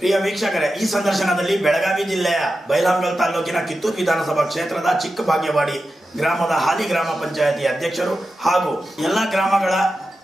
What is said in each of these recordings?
ಪ್ರಿಯ ವೀಕ್ಷಕರೇ, ಈ ಸಂದರ್ಶನದಲ್ಲಿ ಬೆಳಗಾವಿ ಜಿಲ್ಲೆಯ ಬೈಲಾಂಗಲ್ ತಾಲೂಕಿನ ಕಿತ್ತೂರು ವಿಧಾನಸಭಾ ಕ್ಷೇತ್ರದ ಚಿಕ್ಕ ಭಾಗ್ಯವಾಡಿ ಗ್ರಾಮದ ಹಾಲಿ ಗ್ರಾಮ ಪಂಚಾಯತಿ ಅಧ್ಯಕ್ಷರು ಹಾಗೂ ಎಲ್ಲ ಗ್ರಾಮಗಳ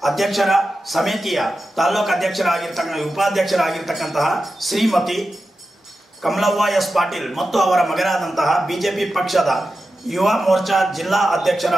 ಅಧ್ಯಕ್ಷರ ಸಮಿತಿಯ ತಾಲೂಕು ಅಧ್ಯಕ್ಷರಾಗಿರ್ತಕ್ಕ, ಉಪಾಧ್ಯಕ್ಷರಾಗಿರ್ತಕ್ಕಂತಹ ಶ್ರೀಮತಿ ಕಮಲವ್ವ ಎಸ್ ಪಾಟೀಲ್ ಮತ್ತು ಅವರ ಮಗನಾದಂತಹ ಬಿಜೆಪಿ ಪಕ್ಷದ ಯುವ ಮೋರ್ಚಾ ಜಿಲ್ಲಾ ಅಧ್ಯಕ್ಷರ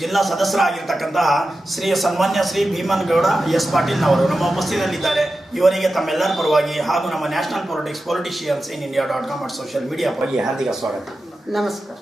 ಜಿಲ್ಲಾ ಸದಸ್ಯರಾಗಿರ್ತಕ್ಕಂತಹ ಶ್ರೀ ಸನ್ಮಾನ್ಯ ಶ್ರೀ ಭೀಮನ್ ಗೌಡ ಎಸ್ ಪಾಟೀಲ್ ಅವರು ನಮ್ಮ ಉಪಸ್ಥಿತಿಯಲ್ಲಿದ್ದಾರೆ ಇವರಿಗೆ ತಮ್ಮೆಲ್ಲರ ಪರವಾಗಿ ಹಾಗೂ ನಮ್ಮ national politics politicians in India dot com social media ಪರವಾಗಿ ಹಾರ್ದಿಕ ಸ್ವಾಗತ. ನಮಸ್ಕಾರ.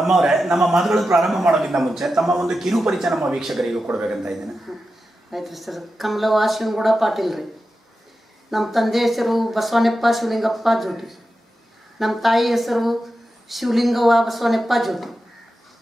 ಅಮ್ಮವರೇ ನಮ್ಮ ಮಾತುಗಳು ಪ್ರಾರಂಭ ಮಾಡೋಕ್ಕಿಂತ ಮುಂಚೆ ತಮ್ಮ ಒಂದು ಕಿರು ಪರಿಚಯ ನಮ್ಮ ವೀಕ್ಷಕರಿಗೆ ಕೊಡಬೇಕಂತ ಇದ್ದೇನೆ. ಆಯ್ತು ಸರ್ ಕಮಲ ಶಿವನಗೌಡ ಪಾಟೀಲ್ ರೀ. ನಮ್ಮ ತಂದೆ ಹೆಸರು ಬಸವನಪ್ಪ ಶಿವಲಿಂಗಪ್ಪ ಜೋಟಿ ನಮ್ಮ ತಾಯಿ ಹೆಸರು ಶಿವಲಿಂಗವ್ವ ಬಸವನಪ್ಪ ಜೋಟಿ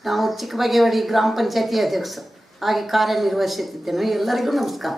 ನಾವು ಚಿಕ್ಕಬಾಗೇವಾಡಿ ಗ್ರಾಮ ಪಂಚಾಯತಿ ಅಧ್ಯಕ್ಷ ಹಾಗೆ ಕಾರ್ಯನಿರ್ವಹಿಸುತ್ತಿದ್ದೇನೆ. ಎಲ್ಲರಿಗೂ ನಮಸ್ಕಾರ.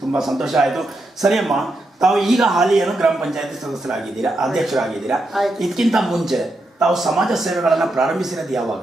ತುಂಬಾ ಸಂತೋಷ ಆಯಿತು. ಸರಿ ಅಮ್ಮ ತಾವು ಈಗ ಹಾಲಿ ಏನು ಗ್ರಾಮ ಪಂಚಾಯತಿ ಸದಸ್ಯರಾಗಿದ್ದೀರಾ ಅಧ್ಯಕ್ಷರಾಗಿದ್ದೀರಾ. ಇದಕ್ಕಿಂತ ಮುಂಚೆ ತಾವು ಸಮಾಜ ಸೇವೆಗಳನ್ನು ಪ್ರಾರಂಭಿಸಿರೋದು ಯಾವಾಗ?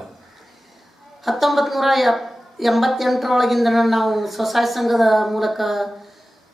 ಹತ್ತೊಂಬತ್ತು ನೂರ ಎಂಬತ್ತೆಂಟರೊಳಗಿಂದ ನಾವು ಸ್ವಸಹಾಯ ಸಂಘದ ಮೂಲಕ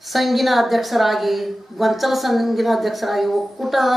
ಸಂಘಿನ ಅಧ್ಯಕ್ಷರಾಗಿ ಗೊಂಚಲ ಸಂಘಿನ ಅಧ್ಯಕ್ಷರಾಗಿ ಒಕ್ಕೂಟದ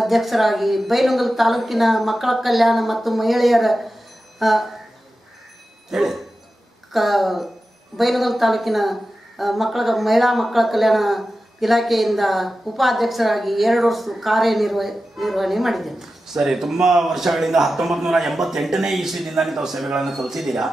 ಅಧ್ಯಕ್ಷರಾಗಿ ಬೈಲುಂಗಲ್ ತಾಲೂಕಿನ ಮಕ್ಕಳ ಕಲ್ಯಾಣ ಮತ್ತು ಮಹಿಳೆಯರ ಕ ಬೈಲುಗಲ್ ತಾಲೂಕಿನ ಮಕ್ಕಳ ಮಹಿಳಾ ಮಕ್ಕಳ ಕಲ್ಯಾಣ ಇಲಾಖೆಯಿಂದ ಉಪಾಧ್ಯಕ್ಷರಾಗಿ ಎರಡು ವರ್ಷ ಕಾರ್ಯನಿರ್ವ ನಿರ್ವಹಣೆ ಮಾಡಿದ್ದೇನೆ. ಸರಿ ತುಂಬಾ ವರ್ಷಗಳಿಂದ ಹತ್ತೊಂಬತ್ತು ನೂರ ಎಂಬತ್ತೆಂಟನೇ ಇಸ್ವಿನಿಂದ ನೀವು ಸೇವೆಗಳನ್ನು ಕಲಿಸಿದ್ದೀರಾ?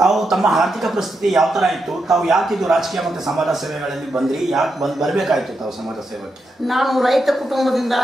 ತಾವು ತಮ್ಮ ಆರ್ಥಿಕ ಪರಿಸ್ಥಿತಿ ಯಾವ ತರ ಇತ್ತು? ತಾವು ಯಾಕೆ ಇದು ರಾಜಕೀಯ ಮತ್ತು ಸಮಾಜ ಸೇವೆಗಳಲ್ಲಿ ಬಂದ್ರಿ? ಯಾಕೆ ಬಂದು ಬರಬೇಕಾಯ್ತು ತಾವು ಸಮಾಜ ಸೇವೆಗೆ ನಾನು ರೈತ ಕುಟುಂಬದಿಂದ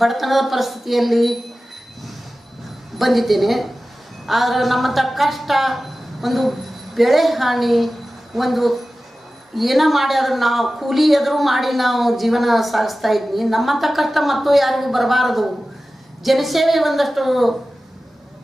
ಬಡತನದ ಪರಿಸ್ಥಿತಿಯಲ್ಲಿ ಬಂದಿದ್ದೇನೆ. ಆದರೆ ನಮ್ಮಂಥ ಕಷ್ಟ ಒಂದು ಬೆಳೆ ಹಾನಿ, ಒಂದು ಏನೋ ಮಾಡಿ ಆದ್ರೆ ನಾವು ಕೂಲಿ ಎದುರು ಮಾಡಿ ನಾವು ಜೀವನ ಸಾಗಿಸ್ತಾ ಇದ್ವಿ. ನಮ್ಮಂಥ ಕಷ್ಟ ಮತ್ತು ಯಾರಿಗೂ ಬರಬಾರದು. ಜನಸೇವೆ ಒಂದಷ್ಟು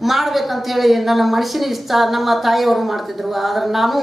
ಮಾಡ್ಬೇಕಂತ ಹೇಳಿ ನನ್ನ ಮನಸ್ಸಿನ ಇಷ್ಟ ನಮ್ಮ ತಾಯಿಯವರು ಮಾಡ್ತಿದ್ರು. ಆದ್ರೆ ನಾನು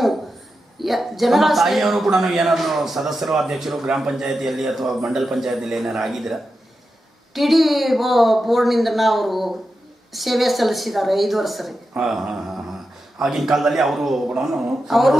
ಜನರ ತಾಯಿಯವರು ಕೂಡ ಏನಾದ್ರು ಸದಸ್ಯರು ಅಧ್ಯಕ್ಷರು ಗ್ರಾಮ ಪಂಚಾಯತಿಯಲ್ಲಿ ಅಥವಾ ಮಂಡಲ ಪಂಚಾಯತಿಯಲ್ಲಿ ಏನಾರು ಆಗಿದ್ದೀರಾ? ಟಿ ಡಿ ಬೋರ್ಡ್ನಿಂದ ಅವರು ಸೇವೆ ಸಲ್ಲಿಸಿದ್ದಾರೆ ಐದು ವರ್ಷ ರೀ. ಆಗಿನ ಕಾಲದಲ್ಲಿ ಅವರು ಅವರು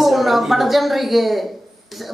ಬಡ ಜನರಿಗೆ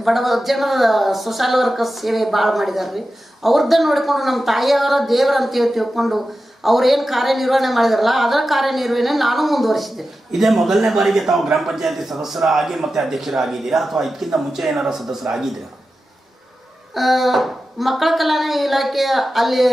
ಬಡವ ಜನರ ಸೋಷಲ್ ವರ್ಕರ್ಸ್ ಸೇವೆ ಭಾಳ ಮಾಡಿದಾರೆ ರೀ. ಅವ್ರದ್ದೇ ನೋಡಿಕೊಂಡು ನಮ್ಮ ತಾಯಿಯವರ ದೇವರ ಅಂತ ಹೇಳಿ ತಿಳ್ಕೊಂಡು ಅವ್ರೇನು ಕಾರ್ಯನಿರ್ವಹಣೆ ಮಾಡಿದಾರಲ್ಲ ಅದರ ಕಾರ್ಯನಿರ್ವಹಣೆ ನಾನು ಮುಂದುವರಿಸಿದ್ದೆ. ಇದೇ ಮೊದಲನೇ ಬಾರಿಗೆ ತಾವು ಗ್ರಾಮ ಪಂಚಾಯತಿ ಸದಸ್ಯರಾಗಿ ಮತ್ತೆ ಅಧ್ಯಕ್ಷರಾಗಿದ್ದೀರಾ? ಅಥವಾ ಇದಕ್ಕಿಂತ ಮುಂಚೆ ಏನಾರ ಸದಸ್ಯರಾಗಿದ್ದೀರಾ? ಮಕ್ಕಳ ಕಲ್ಯಾಣ ಇಲಾಖೆ ಅಲ್ಲಿ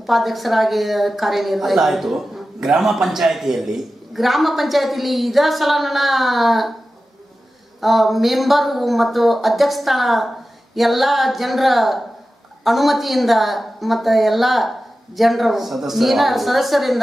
ಉಪಾಧ್ಯಕ್ಷರಾಗಿ ಕಾರ್ಯನಿರ್ವಹಣೆ ಆಯಿತು. ಗ್ರಾಮ ಪಂಚಾಯತಿಯಲ್ಲಿ? ಗ್ರಾಮ ಪಂಚಾಯತಿಲಿ ಇದ ಸಲ ನನ್ನ ಮೆಂಬರು ಮತ್ತು ಅಧ್ಯಕ್ಷ ಸ್ಥಾನ ಎಲ್ಲ ಜನರ ಅನುಮತಿಯಿಂದ ಮತ್ತು ಎಲ್ಲ ಜನರು ನೀನ. ಸದಸ್ಯರಿಂದ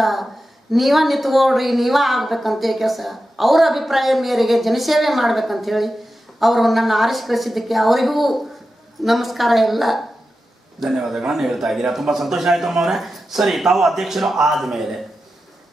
ನೀವ ನಿಂತ್ಕೊಳ್ರಿ ನೀವ ಆಗ್ಬೇಕಂತ ಕೆಲಸ. ಅವರ ಅಭಿಪ್ರಾಯ ಮೇರೆಗೆ ಜನಸೇವೆ ಮಾಡ್ಬೇಕಂತ ಹೇಳಿ ಅವರು ನನ್ನ ಆರಿಷ್ಕರಿಸಿದ್ದಕ್ಕೆ ಅವರಿಗೂ ನಮಸ್ಕಾರ ಎಲ್ಲ. ಧನ್ಯವಾದಗಳನ್ನು ಹೇಳ್ತಾ ಇದ್ದೀರಾ ತುಂಬಾ ಸಂತೋಷ ಆಯ್ತು ಅಮ್ಮ ಅವರೇ. ಸರಿ ತಾವು ಅಧ್ಯಕ್ಷರು ಆದ್ಮೇಲೆ.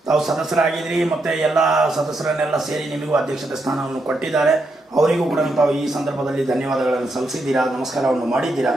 ತಾವು ಸದಸ್ಯರಾಗಿದ್ರಿ ಮತ್ತೆ ಎಲ್ಲ ಸದಸ್ಯರನ್ನೆಲ್ಲ ಸೇರಿ ನಿಮಗೂ ಅಧ್ಯಕ್ಷತೆ ಸ್ಥಾನವನ್ನು ಕೊಟ್ಟಿದ್ದಾರೆ. ಅವರಿಗೂ ಕೂಡ ತಾವು ಈ ಸಂದರ್ಭದಲ್ಲಿ ಧನ್ಯವಾದಗಳನ್ನು ಸಲ್ಲಿಸಿದ್ದೀರಾ, ನಮಸ್ಕಾರವನ್ನು ಮಾಡಿದ್ದೀರಾ?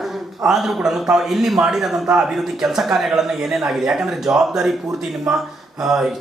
ಆದರೂ ಕೂಡ ತಾವು ಇಲ್ಲಿ ಮಾಡಿದಂತಹ ಅಭಿವೃದ್ಧಿ ಕೆಲಸ ಕಾರ್ಯಗಳನ್ನು ಏನೇನಾಗಿದೆ? ಯಾಕಂದ್ರೆ ಜವಾಬ್ದಾರಿ ಪೂರ್ತಿ ನಿಮ್ಮ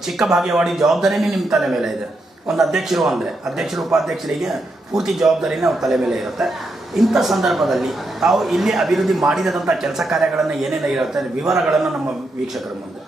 ಚಿಕ್ಕ ಭಾಗ್ಯವಾಡಿ ಜವಾಬ್ದಾರಿನೇ ನಿಮ್ಮ ತಲೆ ಮೇಲೆ ಇದೆ. ಒಂದು ಅಧ್ಯಕ್ಷರು ಅಂದರೆ, ಅಧ್ಯಕ್ಷರು, ಉಪಾಧ್ಯಕ್ಷರಿಗೆ ಪೂರ್ತಿ ಜವಾಬ್ದಾರಿನೇ ಅವ್ರ ತಲೆ ಮೇಲೆ ಇರುತ್ತೆ. ಇಂಥ ಸಂದರ್ಭದಲ್ಲಿ ತಾವು ಇಲ್ಲಿ ಅಭಿವೃದ್ಧಿ ಮಾಡಿದಂಥ ಕೆಲಸ ಕಾರ್ಯಗಳನ್ನು ಏನೇನಾಗಿರುತ್ತೆ ವಿವರಗಳನ್ನು ನಮ್ಮ ವೀಕ್ಷಕರ ಮುಂದೆ.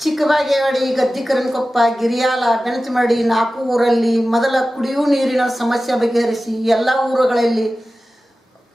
ಚಿಕ್ಕಬಾಗೇವಾಡಿ ಗದ್ದಿಕರನಕೊಪ್ಪ ಗಿರಿಯಾಲ ಬೆಣಚಮಡಿ ನಾಲ್ಕು ಊರಲ್ಲಿ ಮೊದಲ ಕುಡಿಯುವ ನೀರಿನ ಸಮಸ್ಯೆ ಬಗೆಹರಿಸಿ ಎಲ್ಲ ಊರುಗಳಲ್ಲಿ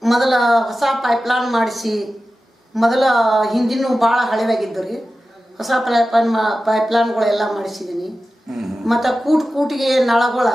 ಮೊದಲ ಹೊಸ ಪೈಪ್ಲೈನ್ ಮಾಡಿಸಿ ಮೊದಲ ಹಿಂದಿನೂ ಭಾಳ ಹಳೆವಾಗಿದ್ದು ರೀ ಹೊಸ ಪೈಪ್ಲೈನ್ ಮಾ ಪೈಪ್ಲೈನ್ಗಳೆಲ್ಲ ಮಾಡಿಸಿದ್ದೀನಿ ಮತ್ತು ಕೂಟ್ ಕೂಟಿಗೆ ನಳಗಳ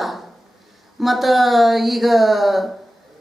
ಮತ್ತು ಈಗ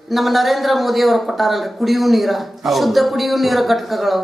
ನಮ್ಮ ನರೇಂದ್ರ ಮೋದಿಯವರು ಕೊಟ್ಟಾರಲ್ರಿ ಕುಡಿಯುವ ನೀರ ಶುದ್ಧ ಕುಡಿಯುವ ನೀರು ಘಟಕಗಳು.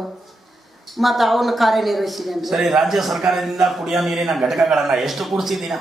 ಮತ್ತು ಅವನ್ನ ಕಾರ್ಯನಿರ್ವಹಿಸಿದೆ ಸರಿ ರಾಜ್ಯ ಸರ್ಕಾರದಿಂದ ಕುಡಿಯೋ ನೀರಿನ ಘಟಕಗಳನ್ನ ಎಷ್ಟು ಕೂಡಿಸಿದೀನ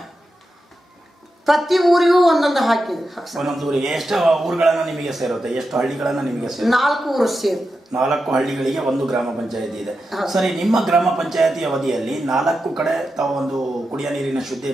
ಪ್ರತಿ ಊರಿಗೂ ಒಂದೊಂದು ಹಾಕಿದ್ರು. ಒಂದೊಂದು ಊರಿಗೆ ಎಷ್ಟು ಊರುಗಳನ್ನ ನಿಮಗೆ ಸೇರುತ್ತೆ? ಎಷ್ಟು ಹಳ್ಳಿಗಳನ್ನ ನಿಮಗೆ ಸೇರುತ್ತೆ? ನಾಲ್ಕು ಊರು ಸೇರುತ್ತೆ ನಾಲ್ಕು ಹಳ್ಳಿಗಳಿಗೆ ಒಂದು ಗ್ರಾಮ ಪಂಚಾಯತಿ ಇದೆ. ಸರಿ ನಿಮ್ಮ ಗ್ರಾಮ ಪಂಚಾಯತಿ ಅವಧಿಯಲ್ಲಿ ನಾಲ್ಕು ಕಡೆ ತಾವು ಒಂದು ಕುಡಿಯ ನೀರಿನ ಶುದ್ಧ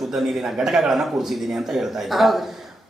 ಶುದ್ಧ ನೀರಿನ ಘಟಕಗಳನ್ನ ಕೂಡಿಸಿದ್ದೀನಿ ಅಂತ ಹೇಳ್ತಾ ಇದ್ದೀರಾ.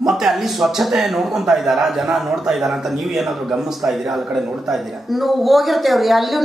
ಮತ್ತೆ ಅಲ್ಲಿ ಸ್ವಚ್ಛತೆ ನೋಡ್ಕೊಂತ ಇದ್ದಾರಾ? ಜನ ನೋಡ್ತಾ ಇದ್ದಾರಾ ಅಂತ ನೀವು ಏನಾದ್ರು ಗಮನಿಸ್ತಾ ಇದ್ದೀರಾ? ಅಲ್ಲಿ ಕಡೆ ನೋಡ್ತಾ ಇದ್ದೀರಾ? ನಾವು ಹೋಗಿರ್ತೇವ್ರಿ ಅಲ್ಲಿ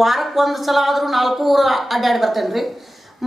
ವಾರಕ್ಕೆ ಒಂದು ಸಲ ಆದ್ರೂ ನಾಲ್ಕು ಊರು ಅಡ್ಡಾಡಿ ಬರ್ತೇನ್ರಿ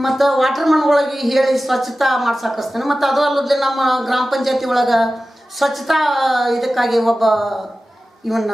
ಮತ್ತು ಮನ್ ಒಳಗೆ ಹೇಳಿ ಸ್ವಚ್ಛತಾ ಮಾಡ್ಸಕ್ಕೆ ಮತ್ತೆ ಮತ್ತು ಅದು ಅಲ್ಲದೆ ನಮ್ಮ ಗ್ರಾಮ ಪಂಚಾಯತಿ ಒಳಗೆ ಸ್ವಚ್ಛತಾ ಇದಕ್ಕಾಗಿ ಒಬ್ಬ ಇವನ್ನ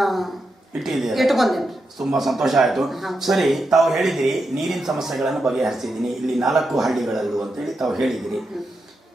ಇಟ್ಕೊಂಡೇನ್ರಿ ತುಂಬಾ ಸಂತೋಷ ಆಯ್ತು. ಸರಿ ತಾವು ಹೇಳಿದಿರಿ ನೀರಿನ ಸಮಸ್ಯೆಗಳನ್ನು ಬಗೆಹರಿಸಿದ್ದೀನಿ. ಇಲ್ಲಿ ನಾಲ್ಕು ಹಳ್ಳಿಗಳಲ್ಲೂ ಅಂತೇಳಿ ತಾವು ಹೇಳಿದಿರಿ.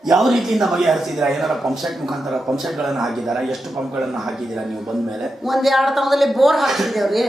ಯಾವ ರೀತಿಯಿಂದ ಬಗೆಹರಿಸಿದಿರಾ ಏನಾರ ಪಂಪ್ಸೆಟ್ ಮುಖಾಂತರ ಪಂಪ್ಸೆಟ್ಗಳನ್ನು ಹಾಕಿದಾರಾ ಎಷ್ಟು ಪಂಪ್ಗಳನ್ನು ಹಾಕಿದ್ದೀರಾ ನೀವು ಬಂದ ಮೇಲೆ? ಒಂದೆರಡು ಎರಡು ತಮದಲ್ಲಿ ಬೋರ್ ಹಾಕಿದ್ದೇವ್ರಿ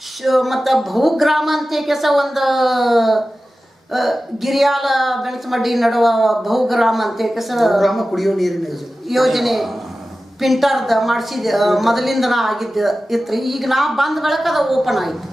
ಶ್- ಮತ್ತ ಬಹುಗ್ರಾಮ ಅಂತ ಕೆಸ ಒಂದು ಗಿರಿಯಾಲ ಬೆಣಸಮಡ್ಡಿ ನಡುವ ಬಹುಗ್ರಾಮ ಅಂತ ಕೆಸ ಗ್ರಾಮ ಕುಡಿಯೋ ನೀರಿನ ಯೋಜನೆ. ಪಿಂಟರ್ದ ಮಾಡಿಸಿದ ಮೊದಲಿಂದ ಆಗಿದ್ದ ಇತ್ರಿ. ಈಗ ನಾ ಬಂದ ಬಳಕ ಅದು ಓಪನ್ ಆಯ್ತು.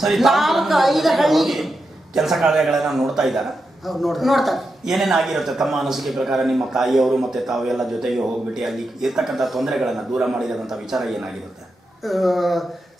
ಸರಿ ನಾಲ್ಕು, ಐದು ಹಳ್ಳಿ. ಕೆಲಸ ಕಾರ್ಯಗಳನ್ನ ನೋಡ್ತಾ ಇದ್ದಾರಾ? ಅವ್ರು ಏನೇನು ಆಗಿರುತ್ತೆ ಏನೇನಾಗಿರುತ್ತೆ ತಮ್ಮ ಅನಿಸಿಕೆ ಪ್ರಕಾರ ನಿಮ್ಮ ತಾಯಿಯವರು ಮತ್ತೆ ತಾವು ಎಲ್ಲ ಜೊತೆಗೆ ಹೋಗ್ಬಿಟ್ಟು ಅಲ್ಲಿ ಇರ್ತಕ್ಕಂಥ ತೊಂದರೆಗಳನ್ನ ದೂರ ಮಾಡಿದಂಥ ವಿಚಾರ ಏನಾಗಿರುತ್ತೆ?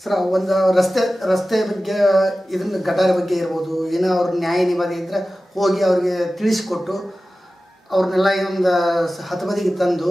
ಸರ್ ಒಂದು ರಸ್ತೆ ರಸ್ತೆ ಬಗ್ಗೆ ಇದನ್ನ ಗಟಾರ ಬಗ್ಗೆ ಇರ್ಬೋದು ಏನೋ ಅವ್ರ ನ್ಯಾಯ ನಿವಾದಿ ಇದ್ರೆ ಹೋಗಿ ಅವ್ರಿಗೆ ತಿಳಿಸ್ಕೊಟ್ಟು ಅವ್ರನ್ನೆಲ್ಲ ಒಂದು ಹತಬದಿಗೆ ತಂದು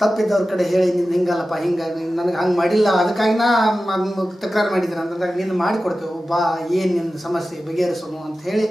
ತಪ್ಪಿದ್ದವ್ರ ಕಡೆ ಹೇಳಿ ನಿನ್ನ ಹಿಂಗಲ್ಲಪ್ಪ ಹಿಂಗೆ ನನಗೆ ಹಂಗೆ ಮಾಡಿಲ್ಲ ಅದಕ್ಕಾಗಿ ನಾ ಮ- ತಕರಾರು ಮಾಡಿದ್ದೀನಿ ಅಂತಂದಾಗ ನೀನು ಮಾಡಿಕೊಡ್ತೇವೆ ಬಾ ಏನು ನಿನ್ನ ಸಮಸ್ಯೆ ಬಗೆಹರಿಸೋನು ಅಂತ ಹೇಳಿ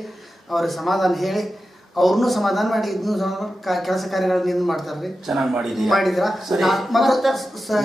ಅವ್ರಿಗೆ ಸಮಾಧಾನ ಹೇಳಿ ಅವ್ರನ್ನೂ ಸಮಾಧಾನ ಮಾಡಿ ಇದನ್ನು ಕೆಲಸ ಕಾರ್ಯಗಳನ್ನ ಏನು ಮಾಡ್ತಾರೆ ಚೆನ್ನಾಗಿ ಮಾಡಿದ್ರ.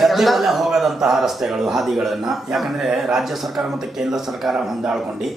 ಗದ್ದೆ ಹೋಗದಂತಹ ರಸ್ತೆಗಳು ಹಾದಿಗಳನ್ನ. ಯಾಕಂದ್ರೆ ರಾಜ್ಯ ಸರ್ಕಾರ ಮತ್ತೆ ಕೇಂದ್ರ ಸರ್ಕಾರ ಹೊಂದಾಳ್ಕೊಂಡು.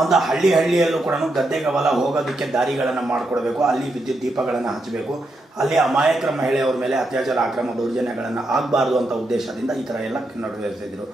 ಒಂದು ಹಳ್ಳಿ ಹಳ್ಳಿಯಲ್ಲೂ ಕೂಡ ಗದ್ದೆಗೆ ಹೊಲ ಹೋಗೋದಕ್ಕೆ ದಾರಿಗಳನ್ನು ಮಾಡಿಕೊಡ್ಬೇಕು. ಅಲ್ಲಿ ವಿದ್ಯುತ್ ದೀಪಗಳನ್ನು ಹಚ್ಚಬೇಕು ಅಲ್ಲಿ ಅಮಾಯಕರ ಮಹಿಳೆಯವ್ರ ಮೇಲೆ ಅತ್ಯಾಚಾರ ಅಕ್ರಮ ದೌರ್ಜನ್ಯಗಳನ್ನು ಆಗಬಾರ್ದು ಅಂತ ಉದ್ದೇಶದಿಂದ ಈ ತರ ಎಲ್ಲ ನಡೆಸಿದ್ರು.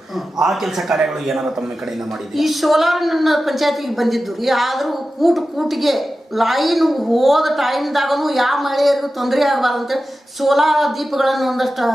ಆ ಕೆಲಸ ಕಾರ್ಯಗಳು ಏನಾರ ತಮ್ಮ ಕಡೆಯಿಂದ ಮಾಡಿದ್ರು ಈ ಸೋಲಾರ್ ನನ್ನ ಪಂಚಾಯತಿಗೆ ಬಂದಿದ್ದು ರೀ. ಆದರೂ ಕೂಟು ಕೂಟಿಗೆ ಲೈನ್ ಹೋದ ಟೈಮ್ದಾಗನು ಯಾವ ಮಹಿಳೆಯರಿಗೂ ತೊಂದರೆ ಆಗಬಾರ್ದು ಅಂತೇಳಿ ಸೋಲಾರ್ ದೀಪಗಳನ್ನು ಒಂದಷ್ಟು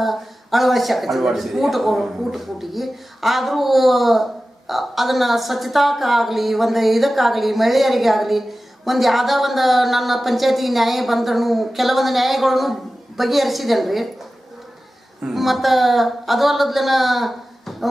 ಅಳವಡಿಸಿ ಕೂಟ ಕೂಟು ಕೂಟಿಗೆ. ಆದರೂ ಅದನ್ನ ಸ್ವಚ್ಛತಾಕ್ಕಾಗಲಿ ಒಂದು ಇದಕ್ಕಾಗಲಿ ಮಹಿಳೆಯರಿಗೆ ಆಗಲಿ ಒಂದು ಯಾವುದೋ ಒಂದು ನನ್ನ ಪಂಚಾಯತಿ ನ್ಯಾಯ ಬಂದ್ರೂ ಕೆಲವೊಂದು ನ್ಯಾಯಗಳನ್ನು ಬಗೆಹರಿಸಿದೇನ್ರಿ ಮತ್ತು ಅದು ಅಲ್ಲದ್ಲನ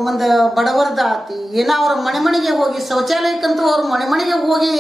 ಒಂದು ಬಡವರದ ಆತಿ ಏನೋ ಅವ್ರ ಮನೆ ಮನೆಗೆ ಹೋಗಿ ಶೌಚಾಲಯಕ್ಕಂತೂ ಅವ್ರ ಮನೆ ಮನೆಗೆ ಹೋಗಿ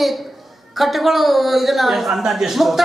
ಕಟ್ಟೆಗಳು ಇದನ್ನ ಮುಕ್ತ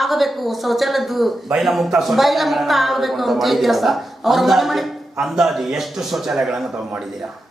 ಆಗಬೇಕು ಶೌಚಾಲಯದ್ದು ಬೈಲ ಮುಕ್ತ ಬೈಲ ಮುಕ್ತ ಆಗಬೇಕು ಅಂತ ಕೆಲಸ ಅವ್ರ ಮನೆ ಮನೆ ಅಂದಾಜು ಎಷ್ಟು ಶೌಚಾಲಯಗಳನ್ನ ತಾವು ಮಾಡಿದ್ದೀರಾ? ಆ,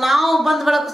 ನಾವು ಬಂದ ಬೆಳಕು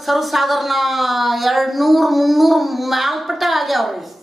ಎರಡು ನೂರು ಮುನ್ನೂರು ಮ್ಯಾಲ್ಪಟ್ಟ ಆಗ್ಯಾವ್ರಿ.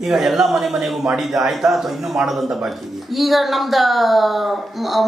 ಈಗ ಎಲ್ಲ ಮನೆ ಮನೆಗೂ ಮಾಡಿದ ಆಯ್ತಾ ಅಥವಾ ಇನ್ನೂ ಮಾಡೋದಂತ ಬಾಕಿ ಇದೆಯಾ? ಈಗ ನಮ್ದ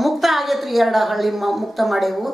ಮುಕ್ತ ಆಗೈತ್ರಿ ಎರಡು ಹಳ್ಳಿ ಮ- ಮುಕ್ತ ಮಾಡೇವು.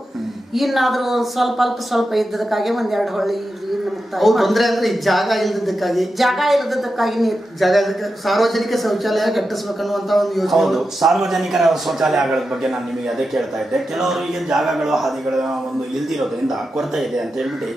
ಇನ್ನಾದ್ರೂ ಸ್ವಲ್ಪ ಅಲ್ಪ ಸ್ವಲ್ಪ ಇದ್ದದಕ್ಕಾಗಿ ಒಂದ್ ಎರಡು ಹಳ್ಳಿ ಇದು ಇನ್ನು ಮುಕ್ತ ಅವು ತೊಂದರೆ ಅಂದ್ರೆ ಈ ಜಾಗ ಇಲ್ಲದಕ್ಕಾಗಿ ಜಾಗ ಇಲ್ಲದಕ್ಕಾಗಿ ನೀರು ಜಾಗ ಸಾರ್ವಜನಿಕ ಶೌಚಾಲಯ ಕಟ್ಟಿಸ್ಬೇಕನ್ನುವಂತ ಒಂದು ಹೌದು. ಯೋಜನೆ ಸಾರ್ವಜನಿಕರ ಶೌಚಾಲಯಗಳ ಬಗ್ಗೆ ನಾನು ನಿಮಗೆ ಅದೇ ಕೇಳ್ತಾ ಇದ್ದೆ. ಕೆಲವರಿಗೆ ಜಾಗಗಳು ಹಾದಿಗಳ ಒಂದು ಇಲ್ದಿರೋದ್ರಿಂದ ಕೊರತೆ ಇದೆ ಅಂತ ಹೇಳ್ಬಿಟ್ಟು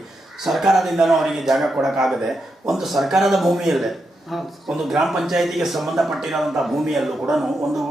ಸರ್ಕಾರದಿಂದನೂ ಅವರಿಗೆ ಜಾಗ ಕೊಡಕ್ಕಾಗದೆ ಒಂದು ಸರ್ಕಾರದ ಭೂಮಿಯಲ್ಲೇ. ಒಂದು ಗ್ರಾಮ ಪಂಚಾಯತಿಗೆ ಸಂಬಂಧಪಟ್ಟಿರೋಂಥ ಭೂಮಿಯಲ್ಲೂ ಕೂಡ ಒಂದು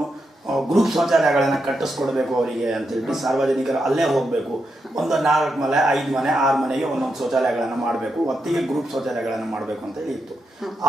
ಗ್ರೂಪ್ ಶೌಚಾಲಯಗಳನ್ನ ಕಟ್ಟಿಸ್ಕೊಡ್ಬೇಕು ಅವರಿಗೆ ಅಂತ ಹೇಳಿ ಸಾರ್ವಜನಿಕರು ಅಲ್ಲೇ ಹೋಗಬೇಕು. ಒಂದು ನಾಲ್ಕು ಮನೆ ಐದು ಮನೆ ಆರು ಮನೆಗೆ ಒಂದೊಂದು ಶೌಚಾಲಯಗಳನ್ನ ಮಾಡಬೇಕು. ಒತ್ತಿಗೆ ಗ್ರೂಪ್ ಶೌಚಾಲಯಗಳನ್ನ ಮಾಡಬೇಕು ಅಂತ ಹೇಳಿ ಇತ್ತು.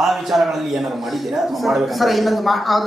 ಆ ವಿಚಾರಗಳಲ್ಲಿ ಏನಾದ್ರು ಮಾಡಿದ್ದೀರಾ ಅಥವಾ ಸರ್ ಮಾಡ್ಬೇಕಂತ ಇನ್ನೊಂದು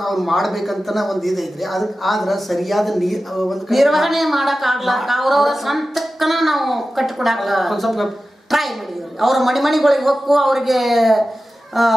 ಅವ್ರು ಮಾಡ್ಬೇಕಂತ ಮಾಡ್ಬೇಕಂತನ ಒಂದು ಇದೈತ್ರಿ ಅದಕ್ಕೆ ಆದ್ರೆ ಸರಿಯಾದ ನೀರ್ ಒಂದು ನಿರ್ವಹಣೆ ಮಾಡಕ್ ಆಗ್ಲಾಕ ಅವ್ರವ್ರ ಸ್ವಂತಕ್ಕನ ನಾವು ಕಟ್ಟಿಕೊಡಾಕ ಒಂದ್ ಸ್ವಲ್ಪ ಟ್ರೈ ಮಾಡಿದ್ವಿ. ಅವ್ರ ಮನೆ ಮನೆಗಳಿಗೆ ಹೋಗ್ಕು ಅವ್ರಿಗೆ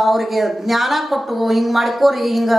ಅವ್ರಿಗೆ ಜ್ಞಾನ ಕೊಟ್ಟು ಹಿಂಗ್ ಮಾಡ್ಕೋರಿ ಹಿಂಗ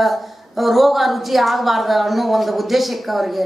ರೋಗ ರುಚಿ ಆಗಬಾರ್ದ ಅನ್ನೋ ಒಂದು ಉದ್ದೇಶಕ್ಕೆ ಅವರಿಗೆ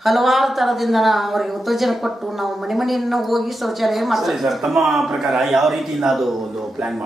ಹಲವಾರು ತರದಿಂದ ಅವ್ರಿಗೆ ಉತ್ತೇಜನ ಕೊಟ್ಟು ನಾವು ಮನೆ ಮನೆಯನ್ನು ಹೋಗಿ ಶೌಚಾಲಯ ಮಾಡ್ತೀವಿ. ಸರ್ ತಮ್ಮ ಪ್ರಕಾರ ಯಾವ ರೀತಿಯಿಂದ ಅದು ಒಂದು ಪ್ಲಾನ್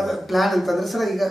ಅದು ಪ್ಲಾನ್ ಅಂತಂದ್ರೆ ಸರ್ ಈಗ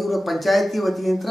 ಇವರು ಪಂಚಾಯತಿ ವತಿಯಿಂದ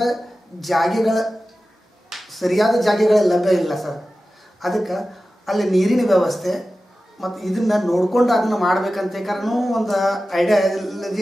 ಜಾಗೆಗಳ ಸರಿಯಾದ ಜಾಗೆಗಳ ಲಭ್ಯ ಇಲ್ಲ ಸರ್. ಅದಕ್ಕೆ ಅಲ್ಲಿ ನೀರಿನ ವ್ಯವಸ್ಥೆ ಮತ್ತು ಇದನ್ನ ನೋಡ್ಕೊಂಡು ಅದನ್ನ ಮಾಡ್ಬೇಕಂತ ಕಾರಣ ಒಂದು ಐಡಿಯಾ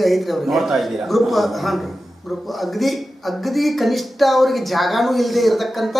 ಐತ್ರಿ ಅವ್ರಿಗೆ. ಇದ್ದೀರಾ? ಗ್ರೂಪ್ ಹಾಂ ಗ್ರೂಪ್ ಅಗದಿ ಅಗದಿ ಕನಿಷ್ಠ ಅವರಿಗೆ ಜಾಗಾನೂ ಇಲ್ಲದೆ ಇರತಕ್ಕಂಥ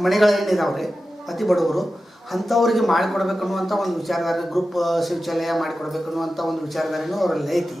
ಮನೆಗಳೇನಿದಾವ್ರಿ ಅತಿ ಬಡವರು ಅಂಥವ್ರಿಗೆ ಮಾಡಿಕೊಡ್ಬೇಕು ಅನ್ನುವಂಥ ಒಂದು ವಿಚಾರಧಾರೆ ಗ್ರೂಪ್ ಶೌಚಾಲಯ ಮಾಡಿಕೊಡ್ಬೇಕು ಅನ್ನುವಂಥ ಒಂದು ವಿಚಾರಧಾರೆನೂ ಅವರಲ್ಲಿ ಐತಿ.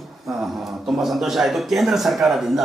ತುಂಬಾ ಸಂತೋಷ ಆಯಿತು. ಕೇಂದ್ರ ಸರ್ಕಾರದಿಂದ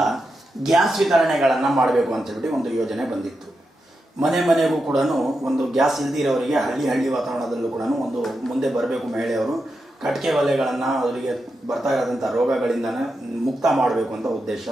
ಗ್ಯಾಸ್ ವಿತರಣೆಗಳನ್ನ ಮಾಡಬೇಕು ಅಂತ ಹೇಳಿ ಒಂದು ಯೋಜನೆ ಬಂದಿತ್ತು. ಮನೆ ಮನೆಗೂ ಕೂಡ ಒಂದು ಗ್ಯಾಸ್ ಇಲ್ದಿರೋರಿಗೆ ಹಳ್ಳಿ ಹಳ್ಳಿ ವಾತಾವರಣದಲ್ಲೂ ಕೂಡ ಒಂದು ಮುಂದೆ ಬರಬೇಕು ಮಹಿಳೆಯವರು ಕಟ್ಟಿಗೆ ಒಲೆಗಳನ್ನು ಅವರಿಗೆ ಬರ್ತಾ ಇರೋದಂಥ ರೋಗಗಳಿಂದ ಮುಕ್ತ ಮಾಡಬೇಕು ಅಂತ ಉದ್ದೇಶ.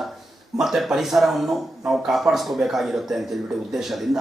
ಮತ್ತು ಪರಿಸರವನ್ನು ನಾವು ಕಾಪಾಡಿಸ್ಕೋಬೇಕಾಗಿರುತ್ತೆ ಅಂತ ಹೇಳ್ಬಿಟ್ಟು ಉದ್ದೇಶದಿಂದ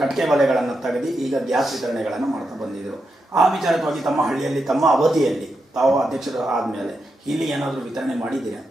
ಕಟ್ಟಿಗೆ ಒಲೆಗಳನ್ನು ತೆಗೆದು ಈಗ ಗ್ಯಾಸ್ ವಿತರಣೆಗಳನ್ನು ಮಾಡ್ತಾ ಬಂದಿದ್ದರು ಆ ವಿಚಾರವಾಗಿ ತಮ್ಮ ಹಳ್ಳಿಯಲ್ಲಿ, ತಮ್ಮ ಅವಧಿಯಲ್ಲಿ ತಾವು ಅಧ್ಯಕ್ಷರು ಆದಮೇಲೆ ಇಲ್ಲಿ ಏನಾದರೂ ವಿತರಣೆ ಮಾಡಿದ್ದೀರಾ?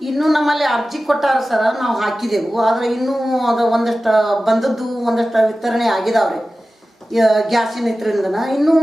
ಇನ್ನೂ ನಮ್ಮಲ್ಲಿ ಅರ್ಜಿ ಕೊಟ್ಟಾರ ಸರ, ನಾವು ಹಾಕಿದೆವು. ಆದ್ರೆ ಇನ್ನೂ ಅದು ಒಂದಷ್ಟು ಬಂದದ್ದು ಒಂದಷ್ಟು ವಿತರಣೆ ಆಗಿದಾವ್ರಿ. ಗ್ಯಾಸಿನ ಇದ್ರಿಂದನ. ಇನ್ನೂ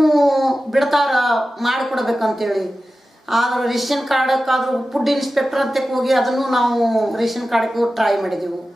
ಬಿಡ್ತಾರ ಮಾಡಿಕೊಡ್ಬೇಕಂತೇಳಿ. ಆದ್ರೆ ರೇಷನ್ ಕಾರ್ಡಕ್ಕಾದ್ರೂ ಫುಡ್ ಇನ್ಸ್ಪೆಕ್ಟರ್ ಅಂತಕ್ಕೆ ಹೋಗಿ ಅದನ್ನು ನಾವು ರೇಷನ್ ಕಾರ್ಡ್ಗೂ ಟ್ರೈ ಮಾಡಿದೆವು.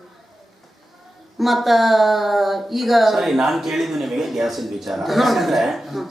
ಮತ್ತ ಈಗ ಸರಿ ನಾನು ಕೇಳಿದ್ದು ನಿಮಗೆ ಗ್ಯಾಸಿನ ವಿಚಾರ. ಯಾಕಂದ್ರೆ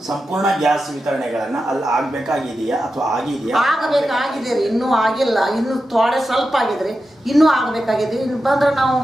ಸಂಪೂರ್ಣ ಗ್ಯಾಸ್ ವಿತರಣೆಗಳನ್ನ ಅಲ್ಲಿ ಆಗ್ಬೇಕಾಗಿದೆಯಾ ಅಥವಾ ಆಗಿದೆಯಾ? ಆಗಬೇಕಾಗಿದೆ ರೀ ಇನ್ನೂ ಆಗಿಲ್ಲ. ಇನ್ನು ತೋಡೆ ಸ್ವಲ್ಪ ಆಗಿದ್ರಿ. ಇನ್ನೂ ಆಗಬೇಕಾಗಿದೆ ಇನ್ನು ಬಂದ್ರೆ ನಾವು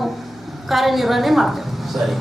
ಕಾರ್ಯನಿರ್ವಹಣೆ ಮಾಡ್ತೇವೆ. ಸರಿ.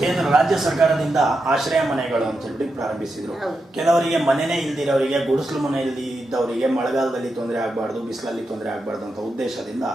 ಕೇಂದ್ರ ರಾಜ್ಯ ಸರ್ಕಾರದಿಂದ ಆಶ್ರಯ ಮನೆಗಳು ಅಂತ ಹೇಳಿ ಪ್ರಾರಂಭಿಸಿದ್ರು. ಕೆಲವರಿಗೆ ಮನೆನೇ ಇಲ್ದಿರೋರಿಗೆ ಗುಡಿಸಲು ಮನೆ ಇಲ್ದಿ ಇದ್ದವರಿಗೆ ಮಳೆಗಾಲದಲ್ಲಿ ತೊಂದರೆ ಆಗಬಾರ್ದು ಬಿಸಿಲಲ್ಲಿ ತೊಂದರೆ ಆಗಬಾರ್ದು ಅಂತ ಉದ್ದೇಶದಿಂದ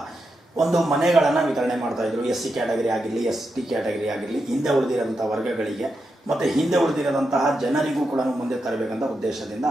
ಒಂದು ಮನೆಗಳನ್ನು ವಿತರಣೆ ಮಾಡ್ತಾ ಇದ್ರು. ಎಸ್ ಸಿ ಕ್ಯಾಟಗರಿ ಆಗಿರಲಿ ಎಸ್ ಟಿ ಕ್ಯಾಟಗರಿ ಆಗಿರಲಿ, ಹಿಂದೆ ಉಳಿದಿರೋಂಥ ವರ್ಗಗಳಿಗೆ ಮತ್ತು ಹಿಂದೆ ಉಳಿದಿರೋದಂತಹ ಜನರಿಗೂ ಕೂಡ ಮುಂದೆ ತರಬೇಕಂತ ಉದ್ದೇಶದಿಂದ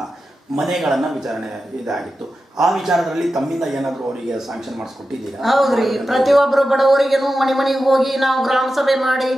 ಮನೆಗಳನ್ನು ವಿಚಾರಣೆ ಇದಾಗಿತ್ತು. ಆ ವಿಚಾರದಲ್ಲಿ ತಮ್ಮಿಂದ ಏನಾದರೂ ಅವರಿಗೆ ಸ್ಯಾಂಕ್ಷನ್ ಮಾಡಿಸ್ಕೊಟ್ಟಿದ್ದೀರಾ? ಹೌದ್ರಿ. ಪ್ರತಿಯೊಬ್ಬರು ಬಡವರಿಗೇನು ಮನೆ ಮನೆಗೆ ಹೋಗಿ ನಾವು ಗ್ರಾಮ ಸಭೆ ಮಾಡಿ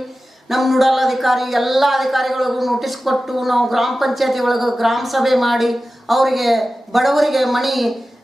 ನಮ್ಮ ನೋಡಲ್ ಅಧಿಕಾರಿ, ಎಲ್ಲ ಅಧಿಕಾರಿಗಳಿಗೂ ನೋಟಿಸ್ ಕೊಟ್ಟು ನಾವು ಗ್ರಾಮ ಪಂಚಾಯತಿ ಒಳಗೆ ಗ್ರಾಮ ಸಭೆ ಮಾಡಿ ಅವರಿಗೆ ಬಡವರಿಗೆ ಮಣಿ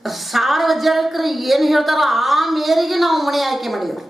ಸಾರ್ವಜನಿಕರು ಏನು ಹೇಳ್ತಾರೋ ಆ ಮೇರೆಗೆ ನಾವು ಮನೆ ಆಯ್ಕೆ ಮಾಡಿದ್ವಿ.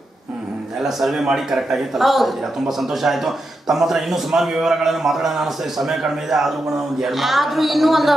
ಎಲ್ಲ ಸರ್ವೆ ಮಾಡಿ ಕರೆಕ್ಟ್ ಆಗಿ ತುಂಬಾ ಸಂತೋಷ ಆಯ್ತು. ತಮ್ಮ ಹತ್ರ ಇನ್ನೂ ಸುಮಾರು ವಿವರಗಳನ್ನು ಮಾತಾಡೋಣ ಅನಿಸ್ತದೆ ಸಮಯ ಕಡಿಮೆ ಇದೆ ಆದ್ರೂ ಕೂಡ ಒಂದು ಎರಡು ಆದ್ರೂ ಇನ್ನೂ ಒಂದು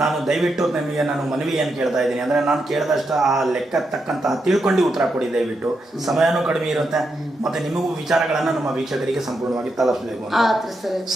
ನಾನು ದಯವಿಟ್ಟು ನಿಮಗೆ ನಾನು ಮನವಿ ಏನು ಕೇಳ್ತಾ ಇದ್ದೀನಿ. ಅಂದ್ರೆ ನಾನು ಕೇಳಿದಷ್ಟು ಆ ಲೆಕ್ಕ ತಕ್ಕಂತಹ ತಿಳ್ಕೊಂಡು ಉತ್ತರ ಕೊಡಿ ದಯವಿಟ್ಟು. ಸಮಯನೂ ಕಡಿಮೆ ಇರುತ್ತೆ. ಮತ್ತೆ ನಿಮಗೂ ವಿಚಾರಗಳನ್ನ ನಮ್ಮ ವೀಕ್ಷಕರಿಗೆ ಸಂಪೂರ್ಣವಾಗಿ ತಲುಪಬೇಕು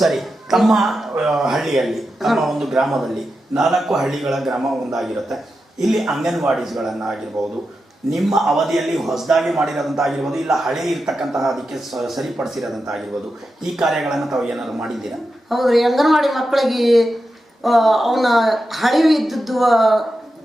ಸರಿ ತಮ್ಮ ಹಳ್ಳಿಯಲ್ಲಿ ತಮ್ಮ ಒಂದು ಗ್ರಾಮದಲ್ಲಿ ನಾಲ್ಕು ಹಳ್ಳಿಗಳ ಗ್ರಾಮ ಒಂದಾಗಿರುತ್ತೆ. ಇಲ್ಲಿ ಅಂಗನವಾಡಿಗಳನ್ನ ಆಗಿರ್ಬೋದು ನಿಮ್ಮ ಅವಧಿಯಲ್ಲಿ ಹೊಸದಾಗಿ ಮಾಡಿರೋದಂತಾಗಿರ್ಬೋದು ಇಲ್ಲ ಹಳೆ ಇರ್ತಕ್ಕಂತಹ ಅದಕ್ಕೆ ಸರಿಪಡಿಸಿರೋದಂತ ಆಗಿರ್ಬೋದು ಈ ಕಾರ್ಯಗಳನ್ನು ತಾವು ಏನಾದ್ರು ಮಾಡಿದ್ದೀರಾ? ಹೌದ್ರಿ ಅಂಗನವಾಡಿ ಮಕ್ಕಳಿಗೆ ಅವನ್ನ ಹಳಿವು ಇದ್ದದ್ದು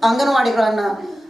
ಅಂಗನವಾಡಿಗಳನ್ನ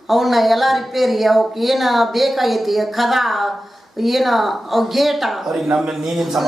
ಅವನ್ನ ಎಲ್ಲ ರಿಪೇರಿ ಅವಕ್ಕೆ ಏನು ಬೇಕಾಗೈತಿ ಕದ ಏನ ಗೇಟ ಅವ್ರಿಗೆ ನಮ್ಮ